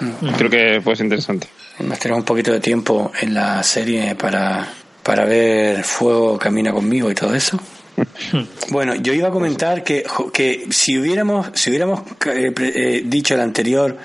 Mm. Creo que fue interesante. Además tenemos un poquito de tiempo en la serie para para ver Fuego Camina conmigo y todo eso. Bueno, yo iba a comentar que, que si hubiéramos, si hubiéramos eh, eh, dicho el anterior,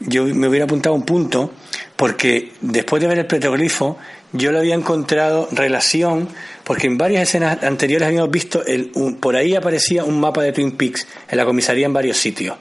yo me hubiera apuntado un punto, porque después de ver el petroglifo, yo le había encontrado relación, porque en varias escenas anteriores habíamos visto, el, por ahí aparecía un mapa de Twin Peaks en la comisaría en varios sitios.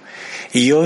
Y yo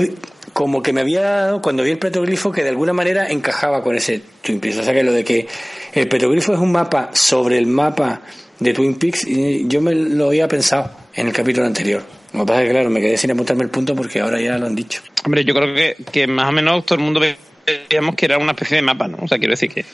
como que me había dado, cuando vi el petroglifo, que de alguna manera encajaba con ese Twin Peaks. O sea que lo de que el petroglifo es un mapa sobre el mapa de Twin Peaks, y yo me lo había pensado en el capítulo anterior. Lo que pasa es que, claro, me quedé sin apuntarme el punto porque ahora ya lo han dicho. Hombre, yo creo que, que más o menos todo el mundo veíamos que era una especie de mapa, ¿no? O sea, quiero decir que.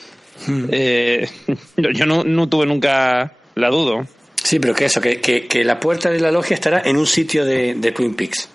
Hmm. Eh, yo no, no, tuve nunca la duda. Sí, pero que eso, que, que, la puerta de la logia estará en un sitio de, de Twin Peaks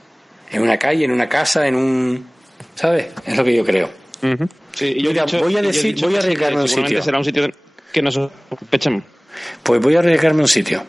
en una calle, en una casa, en un... ¿Sabes? Es lo que yo creo. sí, yo voy a decir, voy a arriesgarme un sitio. será un sitio que no sospechemos. Pues voy a arriesgarme un sitio.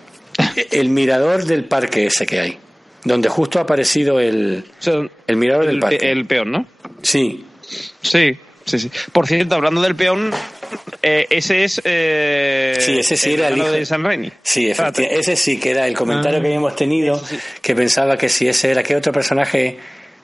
el mirador del parque ese que hay. Donde justo ha aparecido el, el mirador del parque. El peón, ¿no? Sí. Sí, sí, sí. Por cierto, hablando del peón, eh, ese es. Eh, sí, ese sí era el hijo de San Raimi. Sí, efectivamente. Ese sí que era el comentario ah. que habíamos tenido, que pensaba que si ese era. ¿Qué otro personaje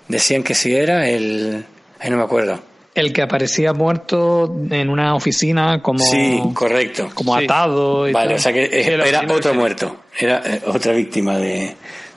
decían que si era? El. Ahí no me acuerdo. El que aparecía muerto en una oficina como. Sí, correcto. Como atado. vale, o sea que era, otro muerto. Era eh, otra víctima de,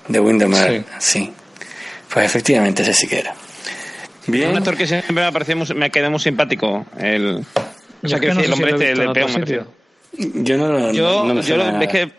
de Windermere. Sí. Pues efectivamente ese sí que era. Bien. Un actor que siempre me parecía me quedó muy simpático. El, o sea, que el hombre este, el peón. Yo no, yo, no me yo es que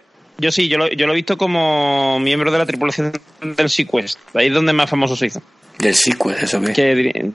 yo sí, yo lo, yo lo he visto como miembro de la tripulación del Sequest. Ahí es donde más famoso se hizo. ¿Del Sequest? ¿Eso qué? Que,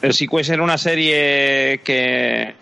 el Sequest era una serie que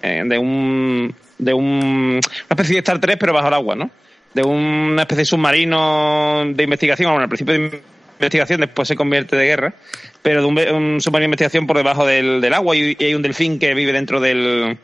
eh, de un de un, una especie de Star Trek pero bajo el agua, ¿no? De una especie de submarino de investigación, bueno, al principio de investigación, después se convierte de guerra, pero de un, submarino de investigación por debajo del, agua y, hay un delfín que vive dentro del,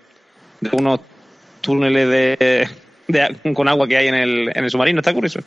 de unos túneles de, con agua que hay en el, en el submarino, está curioso.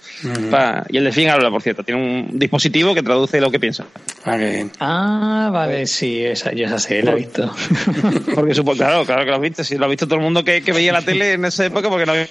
y el delfín habla, por cierto, tiene un dispositivo que traduce lo que piensa. Ah, ah vale, sí, esa, yo esa sí la he visto. porque supongo, claro, claro que lo has visto, sí, lo ha visto todo el mundo que, que veía la tele en esa época porque no había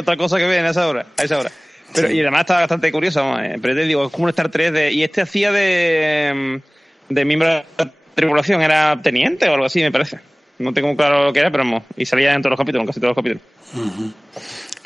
otra cosa que ver en esa hora, a esa hora. Pero, Y además está bastante curioso, eh, pero te digo, es como un Star 3 de, y este hacía de, de miembro de la tripulación, era teniente o algo así, me parece. No tengo claro lo que era, pero y salía en todos los capítulos, en casi todos los capítulos.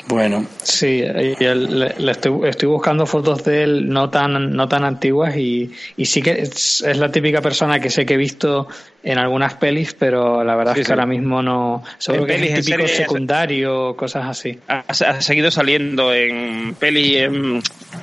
Bueno. Sí, le, estoy, buscando fotos de él no tan, no tan antiguas y, y sí que es, la típica persona que sé que he visto en algunas pelis, pero la verdad es que ahora mismo no. Seguro que es típico secundario, cosas así. Ha, seguido saliendo en peli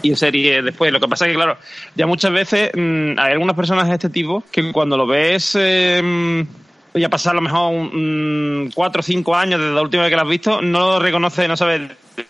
y en serie después. Lo que pasa es que, claro, ya muchas veces mm, hay algunas personas de este tipo que cuando lo ves. Eh, ya pasar a lo mejor un, cuatro o cinco años desde la última vez que lo has visto, no lo reconoce, no sabe,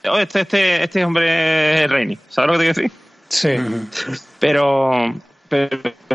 oh, este, este, este hombre es Reini, ¿sabes lo que te quiero decir? Sí. Pero, pero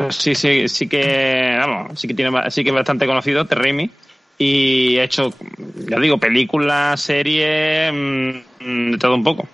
sí, sí, sí que, vamos, sí que tiene, sí que es bastante conocido, este Raimi, y ha hecho, ya digo, películas, series, mm, de todo un poco.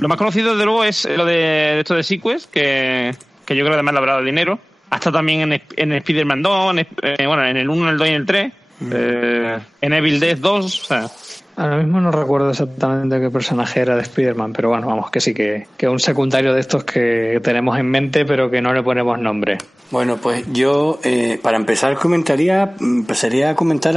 Lo más conocido, desde luego, es lo de, esto de Sequest, que, que yo creo que además le habrá dado dinero hasta también en, en Spider-Man 2, en, eh, bueno, en el 1, el 2 y el 3, eh, en Evil Dead 2, o sea, Ahora mismo no recuerdo exactamente qué personaje era de Spider-Man, pero bueno, vamos, que sí, que, que un secundario de estos que tenemos en mente, pero que no le ponemos nombre. Bueno, pues yo, eh, para empezar, comentaría, empezaría a comentar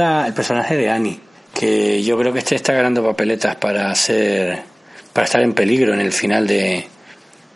al personaje de Annie, que yo creo que este está ganando papeletas para ser, para estar en peligro en el final de,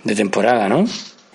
de temporada, ¿no?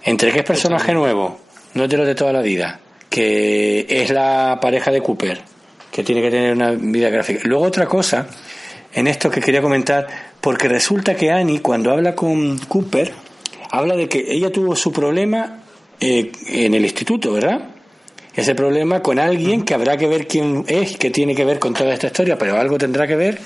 Entre que es personaje nuevo, no es de lo de toda la vida, que es la pareja de Cooper, que tiene que tener una vida gráfica. Luego otra cosa, en esto que quería comentar, porque resulta que Annie, cuando habla con Cooper, habla de que ella tuvo su problema eh, en el instituto, ¿verdad? Ese problema con alguien que habrá que ver quién es, que tiene que ver con toda esta historia, pero algo tendrá que ver.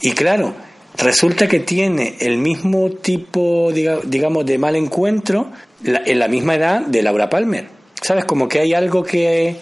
Y claro, resulta que tiene el mismo tipo, diga- digamos, de mal encuentro la- en la misma edad de Laura Palmer. ¿Sabes? Como que hay algo que,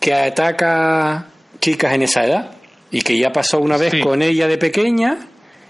que ataca chicas en esa edad y que ya pasó una vez Sí. con ella de pequeña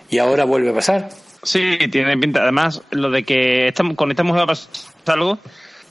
y ahora vuelve a pasar. Sí, tiene pinta. Además, lo de que esta, con esta mujer va a pasar algo,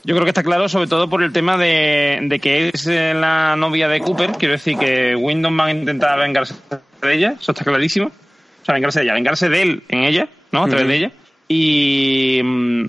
yo creo que está claro, sobre todo por el tema de, de que es eh, la novia de Cooper. Quiero decir que Windows va a intentar vengarse de ella, eso está clarísimo. O sea, vengarse de ella, vengarse de él en ella, ¿no? A través de ella. Y, mm,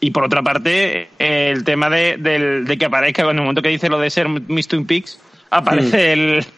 y por otra parte, eh, el tema de, del- de que aparezca, en el momento que dice lo de ser Miss Twin Peaks, aparece el.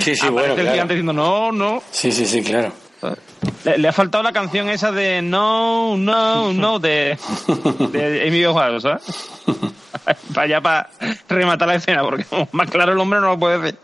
Sí, sí, aparece bueno, el claro. gigante diciendo no, no. Sí, sí, sí, claro. Le, le ha faltado la canción esa de No, No, No de, de Amy Winehouse, ¿sabes? para allá, para rematar la escena, porque más claro el hombre no lo puede decir.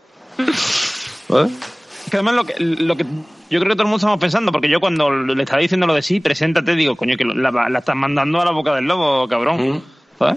Es que además lo que, lo que yo creo que todo el mundo estamos pensando, porque yo cuando le estaba diciendo lo de sí, preséntate, digo, coño, que la, la estás mandando a la boca del lobo, cabrón. Mm. ¿Sabes?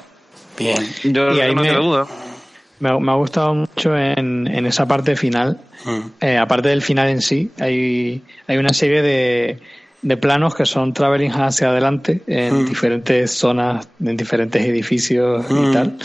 Bien. Yo Y ahí no me- tengo duda. Me, ha- me ha gustado mucho en, en esa parte final, eh, aparte del final en sí, hay, hay una serie de, de planos que son traveling hacia adelante en diferentes zonas, en diferentes edificios y tal.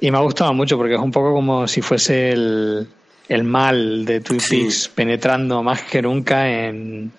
Y me ha gustado mucho porque es un poco como si fuese el, el mal de Twin Sí. Peaks penetrando más que nunca en,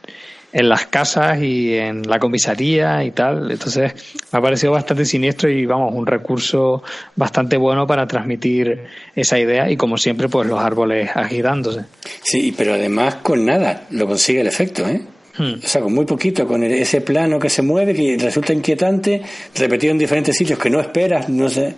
en las casas y en la comisaría y tal. Entonces me ha parecido bastante siniestro y vamos, un recurso bastante bueno para transmitir esa idea y como siempre pues los árboles agitándose. Sí, pero además con nada lo consigue el efecto, ¿eh? Hmm. O sea, con muy poquito, con el- ese plano que se mueve, que resulta inquietante, repetido en diferentes sitios que no esperas, no sé.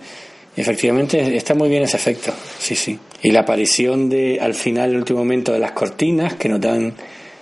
Efectivamente, está muy bien ese efecto, sí, sí. Y la aparición de, al final, el último momento de las cortinas, que nos dan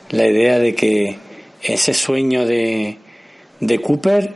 la idea de que ese sueño de, de Cooper,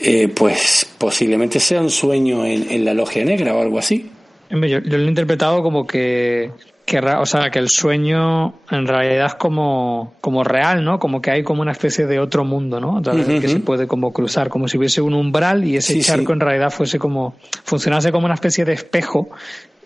eh, pues posiblemente sea un sueño en, en la logia negra o algo así. Yo, yo lo he interpretado como que, que o sea, que el sueño en realidad es como, como real, ¿no? Como que hay como una especie de otro mundo, ¿no? A través del que se puede como cruzar, como si hubiese un umbral y ese Sí, charco sí. en realidad fuese como, funcionase como una especie de espejo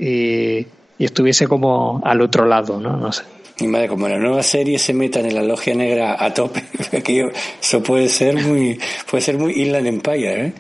y, y estuviese como al otro lado, ¿no? No sé. Mi madre, como la nueva serie se metan en la logia negra a tope, aquello- eso puede ser muy, puede ser muy Inland Empire, ¿eh?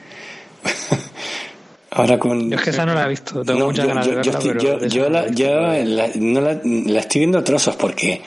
Ahora con. Yo es que esa no la he visto, tengo No, muchas yo, ganas yo- de yo verla, estoy- pero yo- yo la yo la- no la, la estoy viendo a trozos porque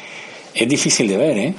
es difícil de ver, ¿eh?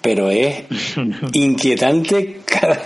Pero es inquietante cada,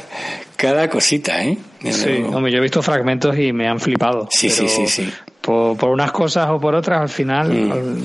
cada cosita, ¿eh? Sí, hombre, yo he visto fragmentos y me han flipado. Sí, sí, sí, sí. Por, por unas cosas o por otras, al final Mm. al-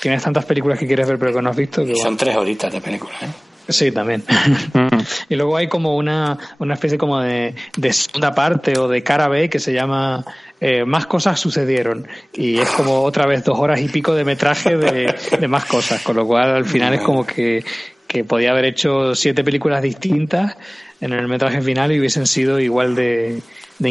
tienes tantas películas que quieres ver pero que no has visto que son tres horitas de película, ¿eh? Sí, también. y luego hay como una, una especie como de, de segunda parte o de cara B que se llama eh, Más cosas sucedieron. Y es como otra vez dos horas y pico de metraje de, de más cosas. Con lo cual al final es como que, que podía haber hecho siete películas distintas en el metraje final y hubiesen sido igual de, de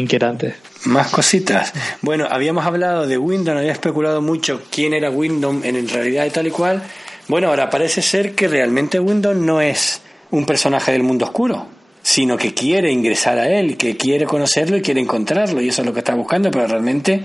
inquietantes. Más cositas. Bueno, habíamos hablado de Wyndham, había especulado mucho quién era Wyndham en realidad y tal y cual. Bueno, ahora parece ser que realmente Wyndham no es un personaje del mundo oscuro, sino que quiere ingresar a él, que quiere conocerlo y quiere encontrarlo, y eso es lo que está buscando, pero realmente,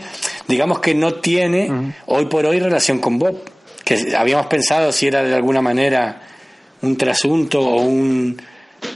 digamos que no tiene hoy por hoy relación con Bob, que habíamos pensado si era de alguna manera un trasunto o un,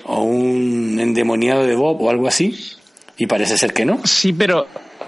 o un endemoniado de Bob o algo así, y parece ser que no. Sí, pero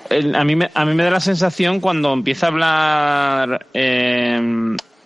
el- a, mí me, a mí me da la sensación cuando empieza a hablar eh,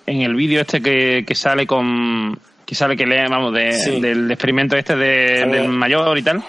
en el vídeo este que, que sale con... Que sale que lee, vamos, del experimento este del mayor y tal,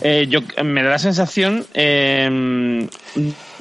eh, yo me da la sensación eh,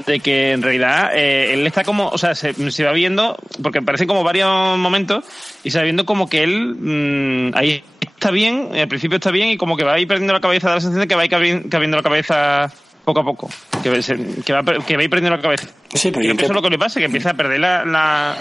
de que en realidad eh, él está como, o sea, se, va viendo, porque parece como varios momentos, y se va viendo como que él mm, ahí está bien, al principio está bien, y como que va a ir perdiendo la cabeza, da la sensación de que va a ir cabiendo la cabeza poco a poco, que, va, que va a ir perdiendo la cabeza. Sí, pero eso es lo que le pasa, que empieza a perder la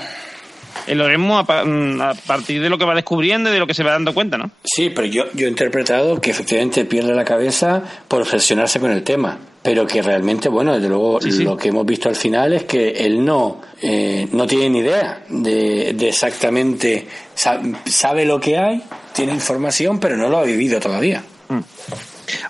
el Oresmo mm, a, partir de lo que va descubriendo y de lo que se va dando cuenta, ¿no? Sí, pero yo, yo he interpretado que efectivamente pierde la cabeza por obsesionarse con el tema, pero que realmente, bueno, desde luego lo que hemos visto al final es que él no, eh, no tiene ni idea de, exactamente, sabe, lo que hay, tiene información, pero no lo ha vivido todavía. Mm.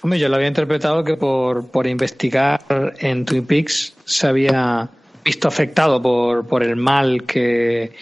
Hombre, yo lo había interpretado que por, por investigar en Twin Peaks se había visto afectado por, por el mal que,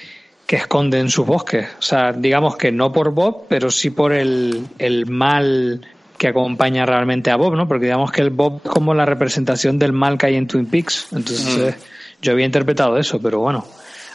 que esconde en sus bosques. O sea, digamos que no por Bob, pero sí por el, el mal que acompaña realmente a Bob, ¿no? Porque digamos que el Bob es como la representación del mal que hay en Twin Peaks. Entonces, yo había interpretado eso, pero bueno,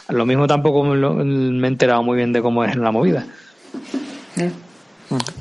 lo mismo tampoco me, he enterado muy bien de cómo es la movida.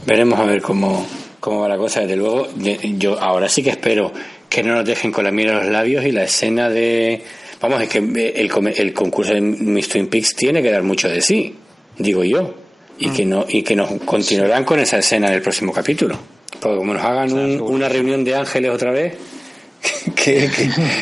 Veremos a ver cómo, cómo va la cosa. Desde luego, yo ahora sí que espero que no nos dejen con la mira en los labios y la escena de Vamos, es que el, el concurso de Miss Twin Peaks tiene que dar mucho de sí, digo yo, y que no y que nos continuarán con esa escena en el próximo capítulo. Porque como nos hagan una reunión de ángeles otra vez, que,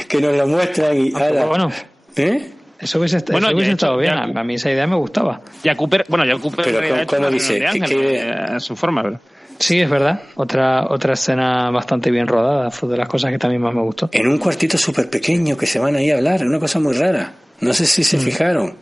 que, nos la muestran y... Ah, bueno, ¿Eh? Eso hubiese, bueno, eso hubiese estado bien. a mí esa idea me gustaba. Ya Cooper, bueno, ya Cooper. Pero ¿cómo, dice? De eh, a su forma, ¿verdad? Sí, es verdad. Otra, otra escena bastante bien rodada, fue de las cosas que también más me gustó. En un cuartito súper pequeño que se van ahí a hablar, una cosa muy rara. No sé si se mm. fijaron.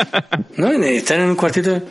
¿No? Están en un cuartito.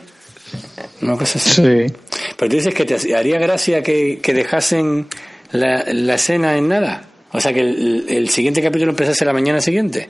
Una cosa así. Sí. Pero tú dices que te haría gracia que, que dejasen la, la, escena en nada. O sea, que el, el siguiente capítulo empezase la mañana siguiente.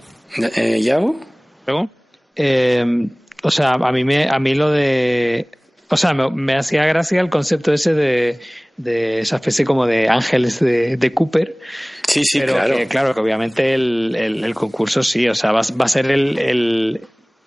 Eh, ¿Yago? Eh, o sea, a mí, me, a mí lo de o sea, me, hacía gracia el concepto ese de, de, esa especie como de ángeles de, de Cooper. Sí, sí, pero claro. Que, claro, que obviamente el, el, concurso sí, o sea, va, va a ser el, el,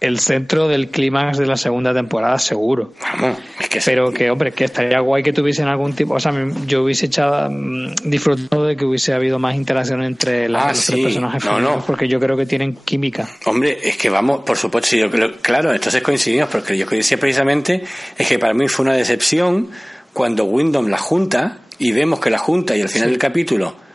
el centro del clímax de la segunda temporada, seguro. Vamos, es que Pero que, hombre, que estaría guay que tuviesen algún tipo. O sea, yo hubiese echado, mm, disfrutado de que hubiese habido más interacción entre las, ah, los tres personajes no, porque yo creo que tienen química. Hombre, es que vamos, por supuesto, yo creo, claro, entonces coincidimos, porque yo decía precisamente es que para mí fue una decepción cuando Wyndham la junta y vemos que la junta y al final del capítulo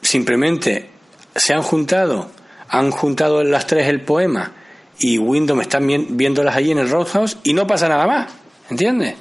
simplemente se han juntado, han juntado las tres el poema y Windows están viéndolas allí en el Roadhouse y no pasa nada más, ¿entiendes?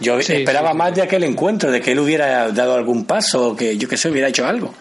Yo esperaba más de aquel encuentro, de que él hubiera dado algún paso o que yo que sé, hubiera hecho algo.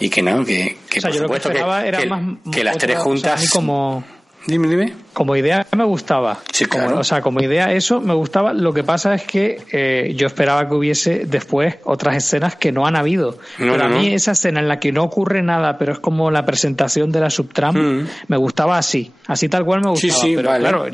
Y que no, que, que por supuesto que, que, las tres juntas... como Dime, dime. Como idea me gustaba. Sí, claro. o sea, como idea eso me gustaba. Lo que pasa es que eh, yo esperaba que hubiese después otras escenas que no han habido. pero a mí esa escena en la que no ocurre nada, pero es como la presentación de la subtrama, mm. me gustaba así. Así tal cual me gustaba. Sí, sí, pero claro,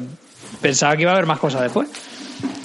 pensaba que iba a haber más cosas después.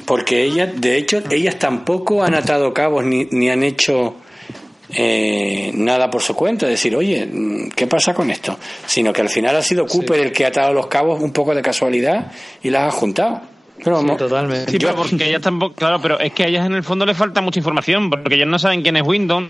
Porque ellas, de hecho, ellas tampoco han atado cabos ni, ni han hecho eh, nada por su cuenta, decir, oye, ¿qué pasa con esto? Sino que al final ha sido Cooper el que ha atado los cabos un poco de casualidad y las ha juntado. Pero, sí, totalmente. Sí, pero porque ellas tampoco, claro, pero es que a ellas en el fondo les falta mucha información, porque ellas no saben quién es Windows,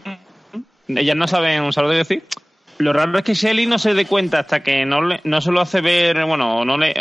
ellas no saben, un saludo decir. Lo raro es que Shelly no se dé cuenta hasta que no, le, no se lo hace ver, bueno, no le,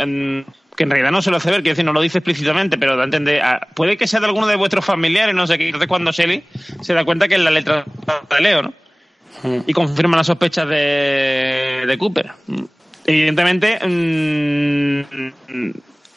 que en realidad no se lo hace ver, quiero decir, no lo dice explícitamente, pero da entender, ah, puede que sea de alguno de vuestros familiares, no sé qué, entonces cuando Shelly se da cuenta que es la letra de Leo, ¿no? Mm. Y confirma las sospechas de, de Cooper. Evidentemente, mm,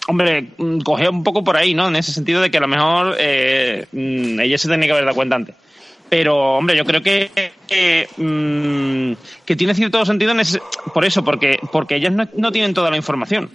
hombre, coge un poco por ahí, ¿no? En ese sentido de que a lo mejor eh, mm, ella se tenía que haber dado cuenta antes. Pero, hombre, yo creo que, que, tiene cierto sentido en ese, por eso, porque, porque ellas no, no tienen toda la información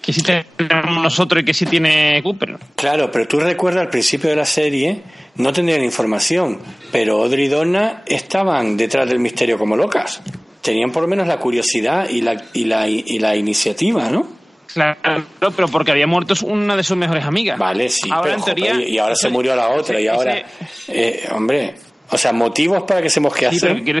que sí tenemos nosotros y que sí tiene Cooper. Claro, pero tú recuerdas al principio de la serie, no tenían información, pero Audrey y Donna estaban detrás del misterio como locas. Tenían por lo menos la curiosidad y la, y la, y la iniciativa, ¿no? Claro, pero porque había muerto una de sus mejores amigas. Vale, sí, pero, y ahora se murió la otra, y ahora, eh, hombre, o sea, motivos para que se mosquease. Sí, pero,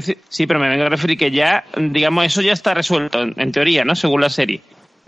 sí, pero me vengo a referir que ya, digamos, eso ya está resuelto, en teoría, ¿no? Según la serie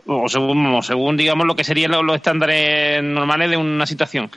o según, según digamos lo que serían los, estándares normales de una situación.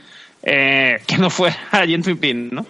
eh, que no fue allí en Twin ¿no?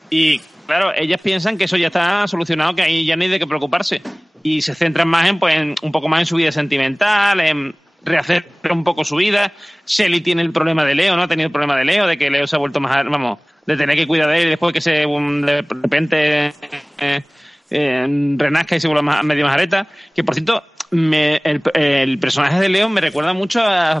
Y claro, ellas piensan que eso ya está solucionado, que ahí ya no hay de qué preocuparse. Y se centran más en, pues, un poco más en su vida sentimental, en rehacer un poco su vida. Shelly tiene el problema de Leo, ¿no? Ha tenido el problema de Leo, de que Leo se ha vuelto más, vamos, de tener que cuidar de él y después que se de repente eh, eh, renazca y se vuelva medio majareta. Que por cierto, me, el, personaje de León me recuerda mucho a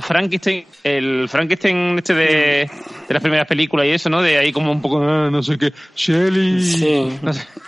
Frankenstein, el Frankenstein este de, de las primeras películas y eso, ¿no? De ahí como un poco, ah, no sé qué, Shelly. Sí,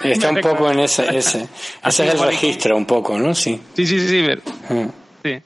está un poco en ese, ese. Ese es el registro un poco, ¿no? Sí. Sí, sí, sí, sí. Ah. sí.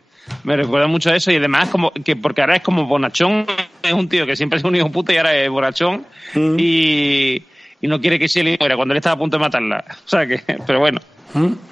Me recuerda mucho a eso y además como que porque ahora es como bonachón, es un tío que siempre es un hijo puta y ahora es bonachón mm. y, y, no quiere que Shelly muera cuando él estaba a punto de matarla. O sea que, pero bueno. Mm.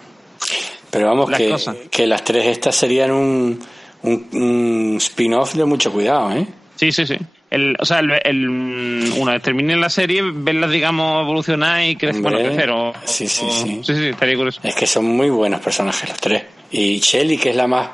Pero vamos, que, que, las tres estas serían un, un, spin-off de mucho cuidado, ¿eh? Sí, sí, sí. El, o sea, el, el, una vez termine la serie, verlas, digamos, evolucionar y crecer, bueno, crecer. O, sí, sí, sí. Sí, sí, estaría curioso. Es que son muy buenos personajes los tres. Y Shelly, que es la más,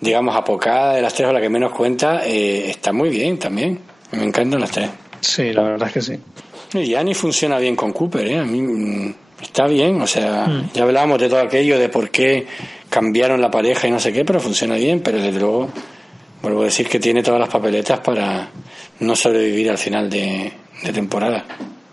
digamos, apocada de las tres o la que menos cuenta, eh, está muy bien también. Me encantan las tres. Sí, la verdad es que sí. Y Annie funciona bien con Cooper, ¿eh? A mí mm, está bien, o sea, mm. ya hablábamos de todo aquello, de por qué cambiaron la pareja y no sé qué, pero funciona bien, pero desde luego, vuelvo a decir que tiene todas las papeletas para no sobrevivir al final de, temporada.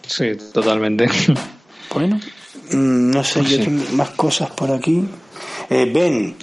Sí, totalmente. Bueno, mm, no sé, pues yo tengo más cosas por aquí. Eh, ben,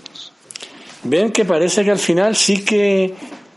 Ben que parece que al final sí que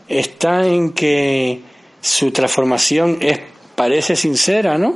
está en que su transformación es parece sincera, ¿no?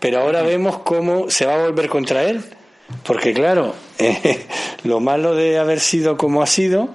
Pero ahora vemos cómo se va a volver contra él, porque claro, eh, lo malo de haber sido como ha sido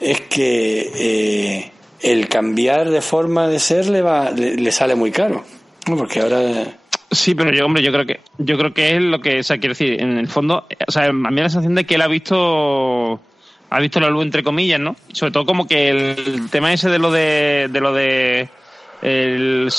es que eh, el cambiar de forma de ser le va le, sale muy caro, porque ahora Sí, pero yo, hombre, yo creo que yo creo que es lo que, o sea, quiero decir, en el fondo, o sea, a mí la sensación de que él ha visto ha visto la luz entre comillas, ¿no? Sobre todo como que el tema ese de lo de, de lo de el,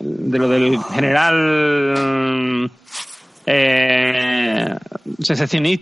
de lo del general eh,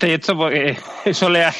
y esto, porque eso le ha,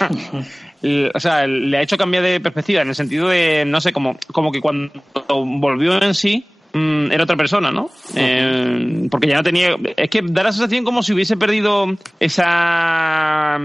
o sea, le ha hecho cambiar de perspectiva en el sentido de, no sé, como, como que cuando volvió en sí, Mm, era otra persona, ¿no? Eh, porque ya no tenía. Es que da la sensación como si hubiese perdido esa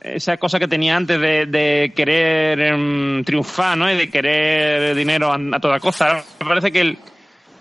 esa cosa que tenía antes de, querer em, triunfar, ¿no? Y de querer dinero a, toda costa. Me parece que el.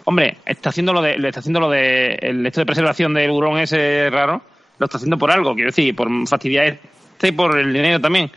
Hombre, está haciendo lo de, está haciendo lo de el hecho de preservación del hurón ese raro, lo está haciendo por algo, quiero decir, por fastidiar este y por el dinero también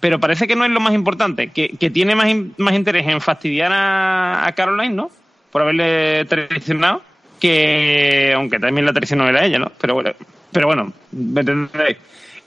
pero parece que no es lo más importante, que, que tiene más, más interés en fastidiar a, a Caroline, ¿no? Por haberle traicionado, que aunque también la traicionó era ella, ¿no? Pero bueno, pero bueno, me entendéis.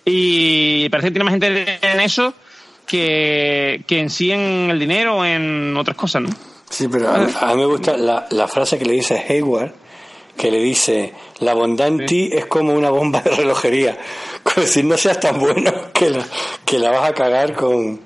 Y parece que tiene más gente en eso que, que en sí en el dinero o en otras cosas, ¿no? Sí, pero a, mí me gusta la, la frase que le dice Hayward, que le dice, la bondad en ti es como una bomba de relojería. Como decir, no seas tan bueno que la, que la vas a cagar con,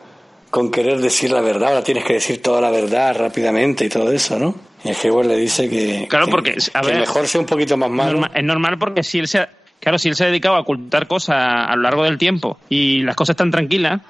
con querer decir la verdad, ahora tienes que decir toda la verdad rápidamente y todo eso, ¿no? Y Hayward le dice que, claro, porque, a ver, mejor sea un poquito más malo. es normal porque si él se claro, si él se ha dedicado a ocultar cosas a lo largo del tiempo y las cosas están tranquilas,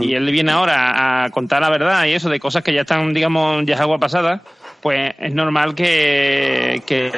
y él viene ahora a contar la verdad y eso de cosas que ya están, digamos, ya es agua pasada, pues es normal que, que,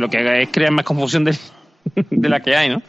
lo que haga es crear más confusión de, de la que hay, ¿no?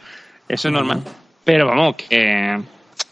Eso es normal. Pero vamos, que,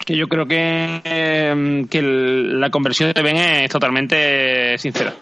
que yo creo que, que la conversión de Ben es totalmente sincera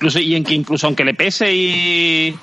incluso y en que incluso aunque le pese y,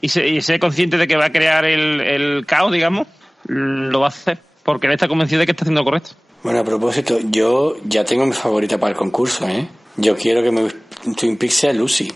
y, sea consciente de que va a crear el, el caos, digamos, lo va a hacer porque él está convencido de que está haciendo lo correcto. Bueno, a propósito, yo ya tengo mi favorita para el concurso, ¿eh? Yo quiero que mi Twin Peaks sea Lucy.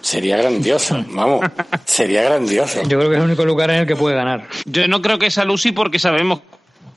Sería grandioso, vamos, sería grandioso. Yo creo que es el único lugar en el que puede ganar. Yo no creo que sea Lucy porque sabemos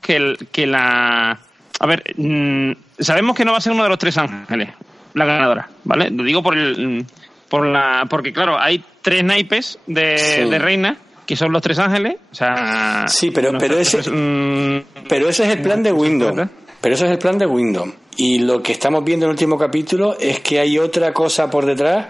que, el, que la... A ver, mm, sabemos que no va a ser uno de los tres ángeles, la ganadora, ¿vale? Lo digo por el por la porque claro hay tres naipes de, reina que son los tres ángeles o sea sí pero pero ese mm, pero ese es el plan de Windows pero ese es el plan de Windows y lo que estamos viendo en el último capítulo es que hay otra cosa por detrás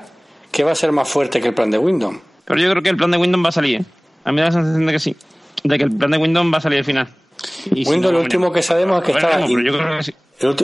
que va a ser más fuerte que el plan de Windows pero yo creo que el plan de Windows va a salir. ¿eh? a mí me da la sensación de que sí de que el plan de Windows va a salir al final. Windows lo último que sabemos es que estaba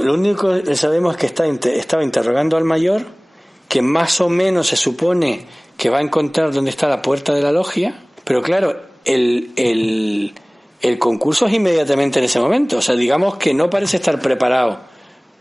lo, único que sabemos es que está, estaba interrogando al mayor que más o menos se supone que va a encontrar dónde está la puerta de la logia, pero claro, el, el, el concurso es inmediatamente en ese momento. O sea, digamos que no parece estar preparado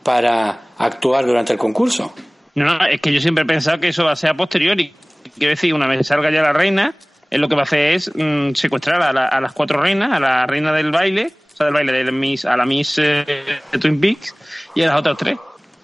para actuar durante el concurso. No, es que yo siempre he pensado que eso va a ser a posteriori. Quiero decir, una vez salga ya la reina, es lo que va a hacer es mm, secuestrar a, a, las cuatro reinas, a la reina del baile, o sea, del baile de a la Miss eh, de Twin Peaks y a las otras tres.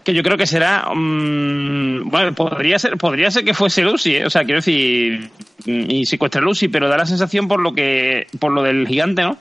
Que yo creo que será, mm, bueno, podría ser, podría ser que fuese Lucy, ¿eh? o sea, quiero decir, mm, y secuestra Lucy, pero da la sensación por lo que, por lo del gigante, ¿no?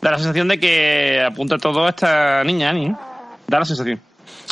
Da la sensación de que apunta todo a esta niña, Annie, ¿no? Da la sensación.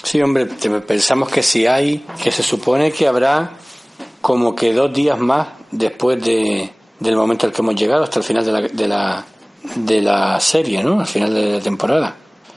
Sí, hombre, pensamos que si hay, que se supone que habrá como que dos días más después de, del momento al que hemos llegado, hasta el final de la, de la, de la serie, ¿no? Al final de la temporada.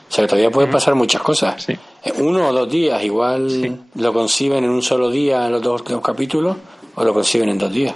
O sea que todavía pueden pasar muchas cosas. Eh, uno o dos días, igual lo conciben en un solo día los dos, dos capítulos o lo conciben en dos días.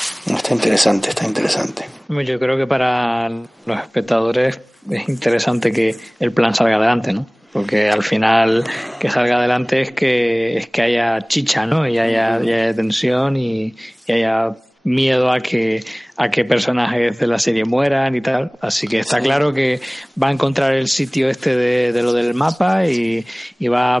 Está interesante, está interesante. Yo creo que para los espectadores es interesante que el plan salga adelante, ¿no? porque al final que salga adelante es que es que haya chicha no y haya, haya tensión y, haya miedo a que a que personajes de la serie mueran y tal. Así que está claro que va a encontrar el sitio este de, lo del mapa y, y, va,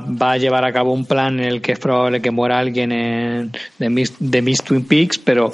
va a llevar a cabo un plan en el que es probable que muera alguien en, de, Miss, de Miss Twin Peaks pero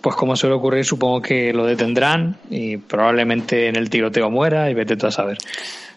pues como suele ocurrir supongo que lo detendrán y probablemente en el tiroteo muera y vete tú a saber.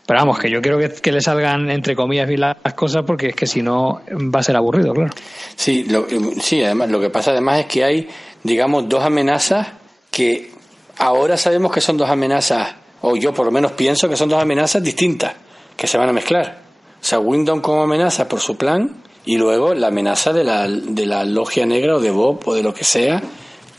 Pero vamos, que yo quiero que, le salgan entre comillas bien las cosas porque es que si no va a ser aburrido, claro. Sí, lo, sí, además, lo que pasa además es que hay, digamos, dos amenazas que ahora sabemos que son dos amenazas, o yo por lo menos pienso que son dos amenazas distintas, que se van a mezclar. O sea, Wyndham como amenaza por su plan y luego la amenaza de la, de la logia negra o de Bob o de lo que sea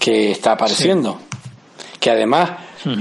que está apareciendo. Que además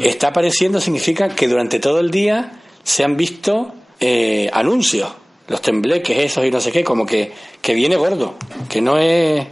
está apareciendo significa que durante todo el día se han visto eh, anuncios, los tembleques esos y no sé qué, como que, que viene gordo, que no es,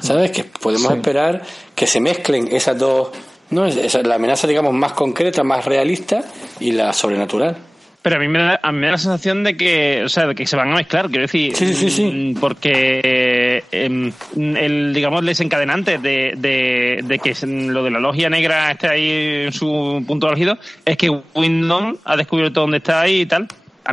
¿sabes? Que podemos esperar que se mezclen esas dos, ¿no? Esa, la amenaza, digamos, más concreta, más realista y la sobrenatural. Pero a mí me da, a mí me da la sensación de que, o sea, de que se van a mezclar, quiero decir, sí, sí, sí. Mm, porque em, el, digamos, desencadenante de, de, de, que lo de la logia negra esté ahí en su punto álgido es que Wyndham ha descubierto dónde está ahí y tal. A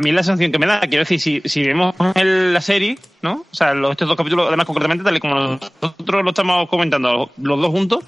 mí es la sensación que me da, quiero decir, si, si vemos la serie, ¿no? O sea, los, estos dos capítulos, además concretamente, tal y como nosotros lo estamos comentando, los dos juntos,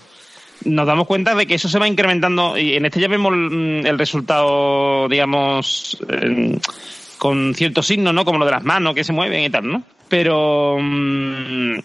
nos damos cuenta de que eso se va incrementando y en este ya vemos mm, el resultado, digamos, con ciertos signos, ¿no? Como lo de las manos que se mueven y tal, ¿no? Pero, mm,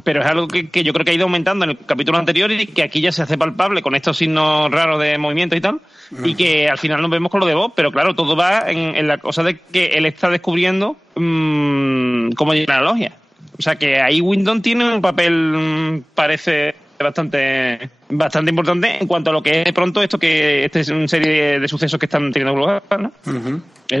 pero es algo que, yo creo que ha ido aumentando en el capítulo anterior y que aquí ya se hace palpable con estos signos raros de movimiento y tal, y que al final nos vemos con lo de Bob, pero claro, todo va en, la cosa de que él está descubriendo mmm, cómo llegar a la logia. O sea que ahí Windon tiene un papel, parece bastante bastante importante en cuanto a lo que es de pronto esto que esta es una serie de sucesos que están teniendo lugar, ¿no? Él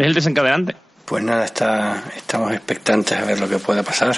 es el desencadenante. Pues nada, está, estamos expectantes a ver lo que pueda pasar,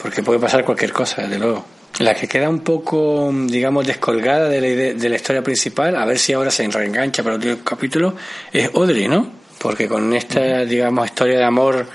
porque puede pasar cualquier cosa, desde luego. La que queda un poco, digamos, descolgada de la, de la historia principal, a ver si ahora se reengancha para el capítulo, es Audrey, ¿no? Porque con esta, digamos, historia de amor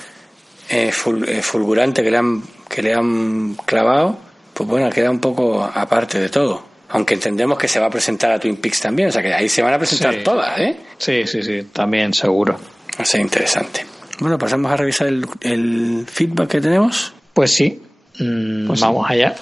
eh, eh, fulgurante que le han, que le han clavado, pues bueno, queda un poco aparte de todo. Aunque entendemos que se va a presentar a Twin Peaks también, o sea que ahí se van a presentar todas, ¿eh? Sí, sí, sí, también seguro. Va a ser interesante. Bueno, pasamos a revisar el, feedback que tenemos. Pues sí, mm, pues vamos allá.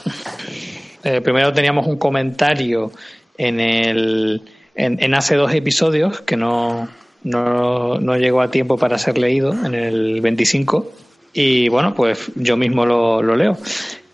Eh, primero teníamos un comentario en el en, hace dos episodios que no, no, no, llegó a tiempo para ser leído, en el 25. Y bueno, pues yo mismo lo, lo leo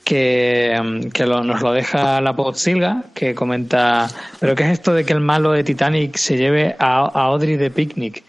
que, mm, que nos lo deja la Silga, que comenta, pero ¿qué es esto de que el malo de Titanic se lleve a, Audrey de picnic?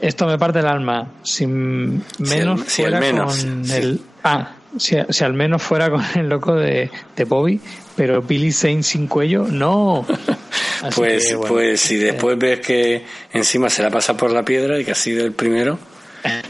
Esto me parte el alma. Si menos fuera con el... Ah, si, al menos fuera con el loco de, de Bobby, pero Billy Zane sin cuello, no. pues, pues si después ves que encima se la pasa por la piedra y que ha sido el primero,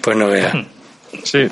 pues no veas. Sí.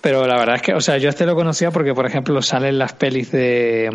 Pero la verdad es que, o sea, yo este lo conocía porque, por ejemplo, salen las pelis de.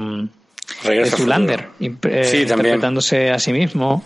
Mm, Regreso al Zulander, eh, Sí, interpretándose a sí mismo.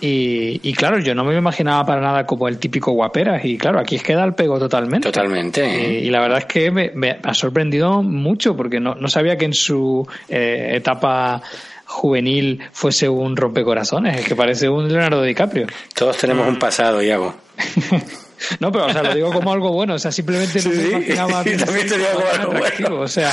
Y, y claro, yo no me imaginaba para nada como el típico guaperas. Y claro, aquí es que da el pego totalmente. Totalmente. ¿eh? Y, y la verdad es que me, me ha sorprendido mucho porque no, no sabía que en su eh, etapa juvenil fuese un rompecorazones, es que parece un Leonardo DiCaprio. Todos tenemos un pasado, Iago. No, pero o sea, lo digo como algo bueno, o sea, simplemente no Sí, me sí. imaginaba Sí, también te lo digo como algo atractivo, bueno. o sea,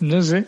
no sé.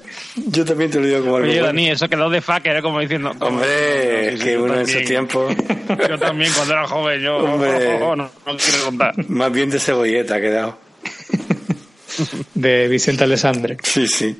Yo también te lo digo como algo Oye, bueno. Dani, eso quedó de fucker, como diciendo. Hombre, que uno en también. su tiempo, Yo también, cuando era joven, yo. Hombre. no, no quiero contar. más bien de cebolleta ha quedado. De Vicente Alessandre. Sí, sí.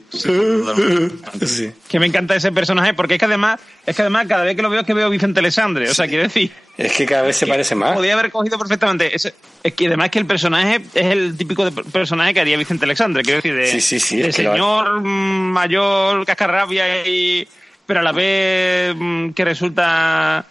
Sí. Que me encanta ese personaje porque es que además, es que además cada vez que lo veo es que veo a Vicente Alessandre. O sea, quiero decir, Es que cada vez se parece más. podía haber cogido perfectamente. ese- es que además que el personaje es el típico de personaje que haría Vicente Alessandre. Quiero decir, de, Sí, sí, sí, de es señor mayor, cascarrabia y. Pero a la vez mm, que resulta.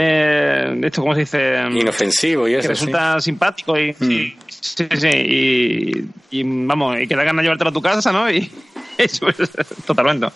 Eh, esto, ¿cómo se dice? Inofensivo y que eso. resulta simpático y, Mm. y- sí, sí, y, y, vamos, y que da ganas de llevártelo a tu casa, ¿no? Y eso es totalmente.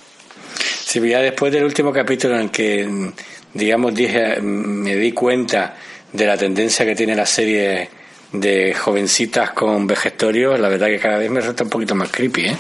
Sí, ya después del último capítulo en el que, digamos, dije, me di cuenta de la tendencia que tiene la serie de jovencitas con vejestorios, la verdad que cada vez me resulta un poquito más creepy, ¿eh?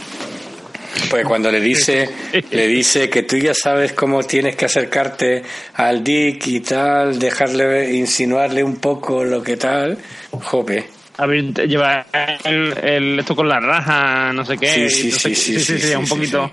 Porque cuando le dice, le dice que tú ya sabes cómo tienes que acercarte al Dick y tal, dejarle, insinuarle un poco lo que tal, jope. A ver, lleva el, el- esto con la raja, no sé qué. Sí, sí, no sé sí, sí, sí, sí, un poquito.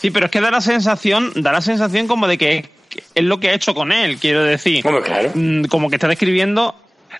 Sí, pero es que da la sensación, da la sensación como de que es lo que ha hecho con él, quiero decir. Hombre, claro. Mm, Como que está describiendo.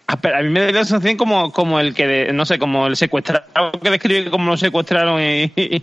A pero a mí me da la sensación como, como el que, de- no sé, como el secuestrado que describe cómo lo secuestraron y, y,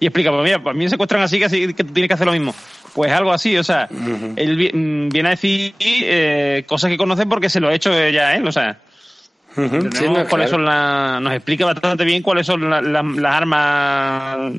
y explica, pues mira, pues a mí me secuestran así que, así que tú tienes que hacer lo mismo. Pues algo así, o sea, él mm, viene a decir eh, cosas que conoce porque se lo ha hecho ya él, o sea. Sí, no, cuáles claro. son la- nos explica bastante bien cuáles son la- la- las armas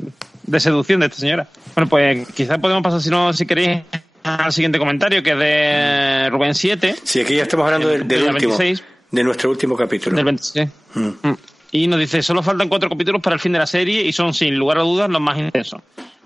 de seducción de esta señora. Bueno, pues quizás podemos pasar, si no, si queréis, al siguiente comentario, que es de Rubén 7, Sí, aquí ya estamos hablando del, del Del último, 26. de nuestro último capítulo. del 26. Mm. Mm. Y nos dice, solo faltan cuatro capítulos para el fin de la serie y son, sin lugar a dudas, los más intensos.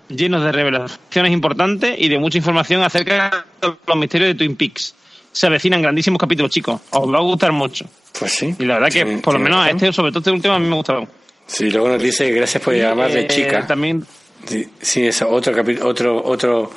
Llenos de revelaciones importantes y de mucha información acerca de los misterios de Twin Peaks. Se avecinan grandísimos capítulos, chicos. Os va a gustar mucho. Pues sí. Y la verdad que, por lo menos, a este, sobre todo este último, a mí me ha gustado. Sí, luego nos dice que gracias por llamarle Eh, chica. También Sí, sí, eso, otro capi- otro otro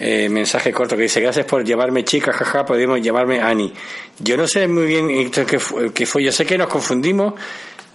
eh, mensaje corto que dice gracias por llamarme chica, jaja, podemos llamarme Ani. Yo no sé muy bien esto qué fue, qué fue. yo sé que nos confundimos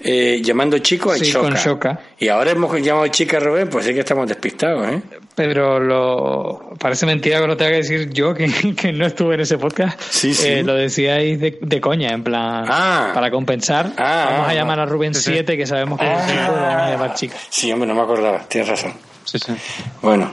eh, llamando chico a Sí, Choca. con Choca. Y ahora hemos llamado chica a Rubén, pues sí que estamos despistados, ¿eh? Pero lo parece mentira que lo tenga que decir yo, que, que no estuve en ese podcast. Sí, sí. Eh, lo decíais de, de coña, en plan, Ah. para compensar. Ah, vamos ah, a llamar ah. a Rubén Sí, sí. 7, que sabemos que es Ah. chico, lo vamos a llamar chica. Sí, hombre, no me acordaba, tienes razón. Sí, sí. Bueno,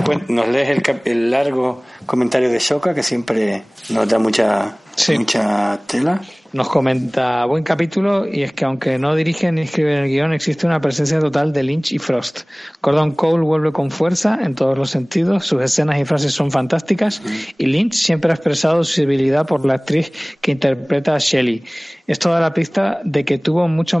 pues nos lees el, el largo comentario de Choca, que siempre nos da mucha, Sí. mucha tela. Nos comenta, buen capítulo, y es que aunque no dirigen ni escriben el guion, existe una presencia total de Lynch y Frost. Gordon Cole vuelve con fuerza en todos los sentidos, sus escenas y frases son fantásticas, y Lynch siempre ha expresado su debilidad por la actriz que interpreta a Shelley. Esto da la pista de que tuvo mucho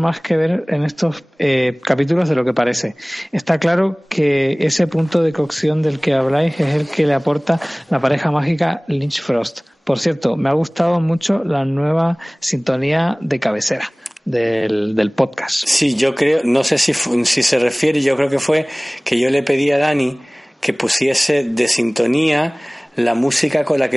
más que ver en estos eh, capítulos de lo que parece. Está claro que ese punto de cocción del que habláis es el que le aporta la pareja mágica Lynch-Frost. Por cierto, me ha gustado mucho la nueva sintonía de cabecera del, del podcast. Sí, yo creo, no sé si, si se refiere, yo creo que fue que yo le pedí a Dani que pusiese de sintonía la música con la que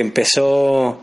empezó,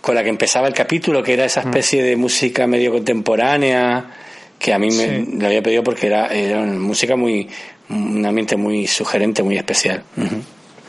con la que empezaba el capítulo, que era esa especie de música medio contemporánea, que a mí me le había pedido porque era, era una música muy, un ambiente muy sugerente, muy especial.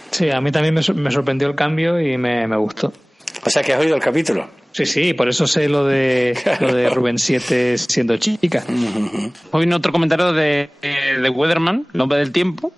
Sí, a mí también me, me sorprendió el cambio y me, me gustó. O sea que has oído el capítulo. Sí, sí, por eso sé lo de, lo de Rubén 7 siendo chica. Hoy viene otro comentario de, de Weatherman, el hombre del tiempo,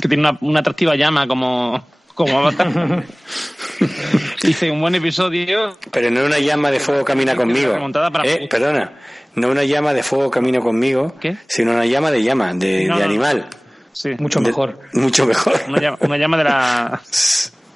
que tiene una, una atractiva llama como, como avatar. Dice, un buen episodio. Pero no una llama de fuego camina conmigo. Eh, perdona, no una llama de fuego camina conmigo, ¿Qué? sino una llama de llama, de, No, de no, animal. Sí, Mucho De- mejor. mucho mejor. una llama, una llama de la...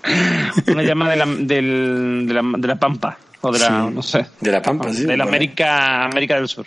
Una llama de la, del, de la, de la Pampa. O de la, Sí. no sé. De la Pampa, sí. de la. América, América del Sur.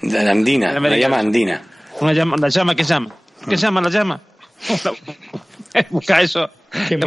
De la andina, de la llama andina. Una llama, la llama, ¿qué llama? ¿Qué llama la llama? busca eso.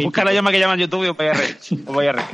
Busca la llama que llama en YouTube y os voy a reír. Os voy a reír.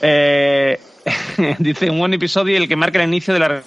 Eh, dice un buen episodio y el que marca el inicio de la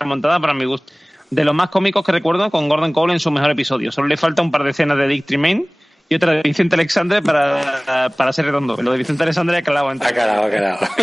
remontada para mi gusto. De los más cómicos que recuerdo con Gordon Cole en su mejor episodio. Solo le falta un par de escenas de Dick Tremaine y otra de Vicente Alexander para, para ser redondo. Lo de Vicente Alexander ha calado. Ha calado, ha calado.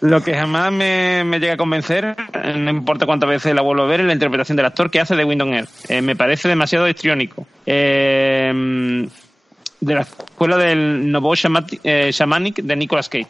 Lo que jamás me, llega a convencer, no importa cuántas veces la vuelvo a ver, es la interpretación del actor que hace de Windows Air. Eh, me parece demasiado histriónico. Eh, de la escuela del Novo eh, Shamanic de Nicolas Cage.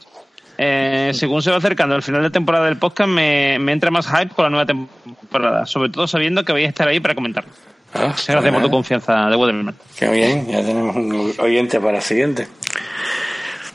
según se va acercando al final de temporada del podcast, me, entra más hype con la nueva temporada, sobre todo sabiendo que vais a estar ahí para comentarlo. Ah, Gracias por tu confianza de Waterman. Qué bien, ya tenemos un oyente para el siguiente.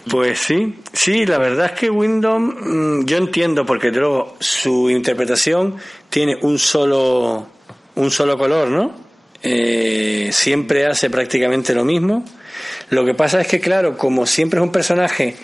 Pues sí, sí, la verdad es que Wyndham, mm, yo entiendo, porque luego su interpretación tiene un solo, un solo color, ¿no? Eh, siempre hace prácticamente lo mismo. Lo que pasa es que, claro, como siempre es un personaje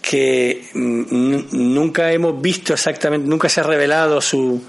que mm, nunca hemos visto exactamente, nunca se ha revelado su,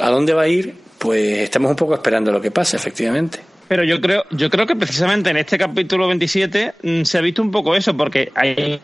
a dónde va a ir, pues estamos un poco esperando lo que pasa, efectivamente. Pero yo creo, yo creo que precisamente en este capítulo 27 mm, se ha visto un poco eso, porque ahí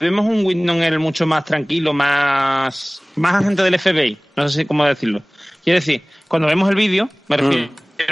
vemos un Windows mucho más tranquilo, más, más agente del FBI, no sé cómo decirlo. Quiero decir, cuando vemos el vídeo, me refiero,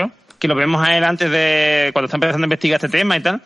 mm. que lo vemos a él antes de, cuando está empezando a investigar este tema y tal,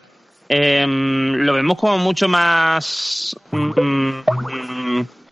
em, lo vemos como mucho más, mm,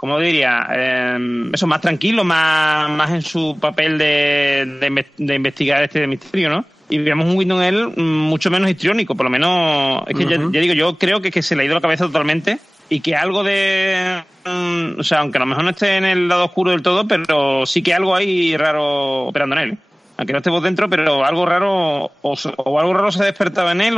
¿cómo diría? Em, eso, más tranquilo, más, más en su papel de, de investigar este misterio, ¿no? y veamos un Windows él mucho menos histriónico, por lo menos, es que ya, digo, yo creo que, que se le ha ido la cabeza totalmente y que algo de, mm, o sea, aunque a lo mejor no esté en el lado oscuro del todo, pero sí que algo hay raro operando en él. Aunque no estemos dentro, pero algo raro, o, algo raro se ha despertado en él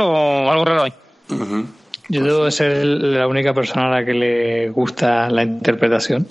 o algo raro hay. Yo debo ser la única persona a la que le gusta la interpretación,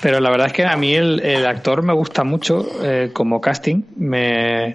pero la verdad es que a mí el, actor me gusta mucho eh, como casting. Me,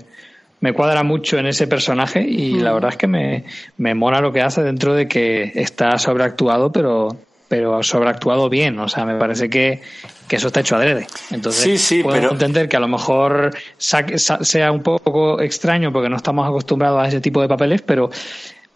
me cuadra mucho en ese personaje y la verdad es que me, me mola lo que hace dentro de que está sobreactuado, pero, pero sobreactuado bien. O sea, me parece que, eso está hecho adrede. Entonces, sí, puedo entender que a lo mejor sea un poco extraño porque no estamos acostumbrados a ese tipo de papeles, pero,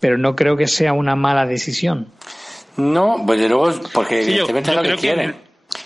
pero no creo que sea una mala decisión. No, pues de luego, porque evidentemente es lo que quieren.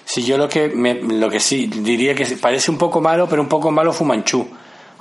Si yo lo que, me, lo que sí diría que parece un poco malo, pero un poco malo Fumanchu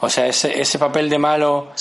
o sea, ese, ese papel de malo,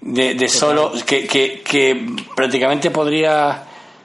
de, solo, que, que, prácticamente podría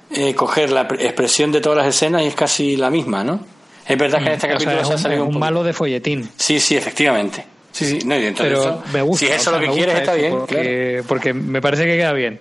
eh, coger la expresión de todas las escenas y es casi la misma, ¿no? Es verdad que en este mm, capítulo se ha salido un, malo de folletín. Sí, sí, efectivamente. Sí, sí, no, y Pero me gusta, si eso es lo que quieres, está bien. Porque, porque me parece que queda bien.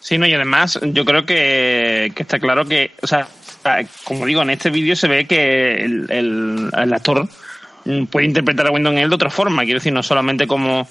Sí, no, y además yo creo que, que, está claro que, o sea, como digo, en este vídeo se ve que el, el, el actor Mm, puede interpretar a Windows él de otra forma. Quiero decir, no solamente como,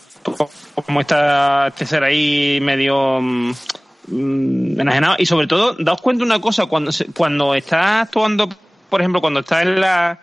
como está este ser ahí medio mm, enajenado. Y sobre todo, daos cuenta una cosa, cuando, cuando está actuando, por ejemplo, cuando está en la,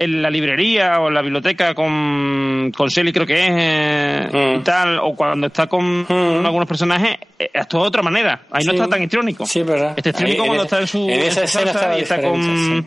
en la librería o en la biblioteca con, con Shelly, creo que es, eh, mm. y tal, o cuando está con algunos personajes, eh, actúa de otra manera. Ahí no está tan histrónico. Sí, verdad. Este histriónico cuando está en su. En esa escena está con.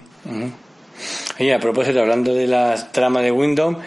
Oye, a propósito, hablando de la trama de Windows,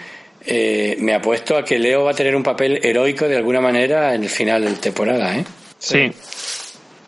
eh, me apuesto a que Leo va a tener un papel heroico de alguna manera en el final de la temporada, ¿eh? Sí.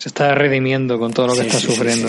Se está redimiendo con todo lo que está sufriendo.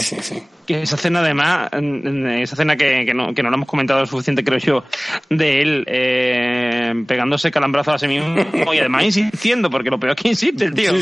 Que esa escena, además, esa escena que, que, no, que no lo hemos comentado lo suficiente, creo yo, de él eh, pegándose calambrazos a sí mismo y además insistiendo, porque lo peor es que insiste el tío.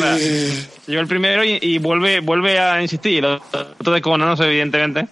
yo el primero y, vuelve vuelve a insistir, y el otro descojonándose, evidentemente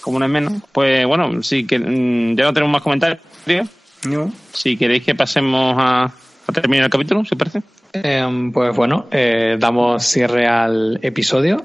como no es menos. Pues bueno, sí que mm, ya no tenemos más comentarios. Si queréis que pasemos a, terminar el capítulo, ¿se parece? Em, pues bueno, eh, damos cierre al episodio.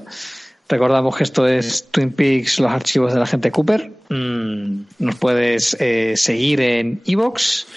Recordamos que esto es Twin Peaks, los archivos de la gente Cooper. Mm, nos puedes eh, seguir en Evox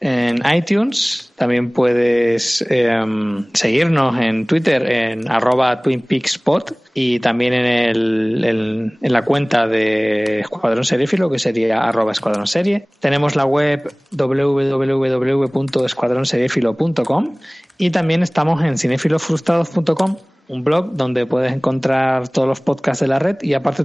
en iTunes. También puedes em, seguirnos en Twitter en arroba TwinPeaksPod y también en, el, en la cuenta de Escuadrón Seriefilo que sería arroba Escuadrón Serie. Tenemos la web www.escuadronseriefilo.com y también estamos en cinefilofrustrados.com un blog donde puedes encontrar todos los podcasts de la red y aparte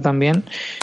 también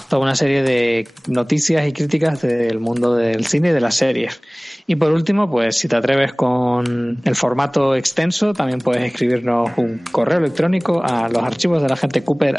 toda una serie de noticias y críticas del mundo del cine y de las series. Y por último, pues si te atreves con el formato extenso, también puedes escribirnos un correo electrónico a los archivos de la gente Cooper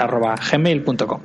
gmail.com.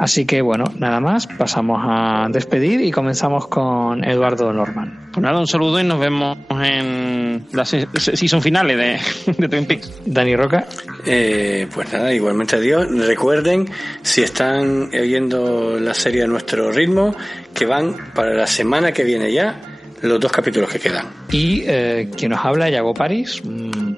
Así que bueno, nada más, pasamos a despedir y comenzamos con Eduardo Norman. Pues nada, un saludo y nos vemos en las season finales de, de Twin Peaks. Dani Roca. Eh, pues nada, igualmente adiós. Recuerden, si están oyendo la serie a nuestro ritmo, que van para la semana que viene ya los dos capítulos que quedan. Y eh, quien nos habla, Yago Paris, mmm,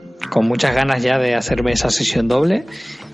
con muchas ganas ya de hacerme esa sesión doble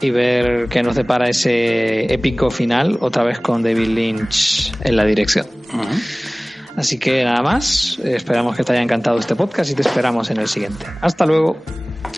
y ver qué nos depara ese épico final, otra vez con David Lynch en la dirección. Uh -huh. Así que nada más, esperamos que te haya encantado este podcast y te esperamos en el siguiente. Hasta luego.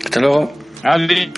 Hasta luego. Adiós.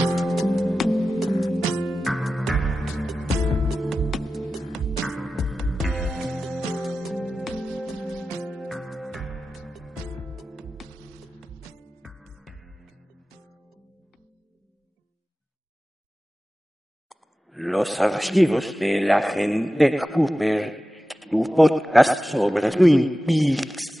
Los archivos de la gente Cooper, tu podcast sobre Twin Peaks.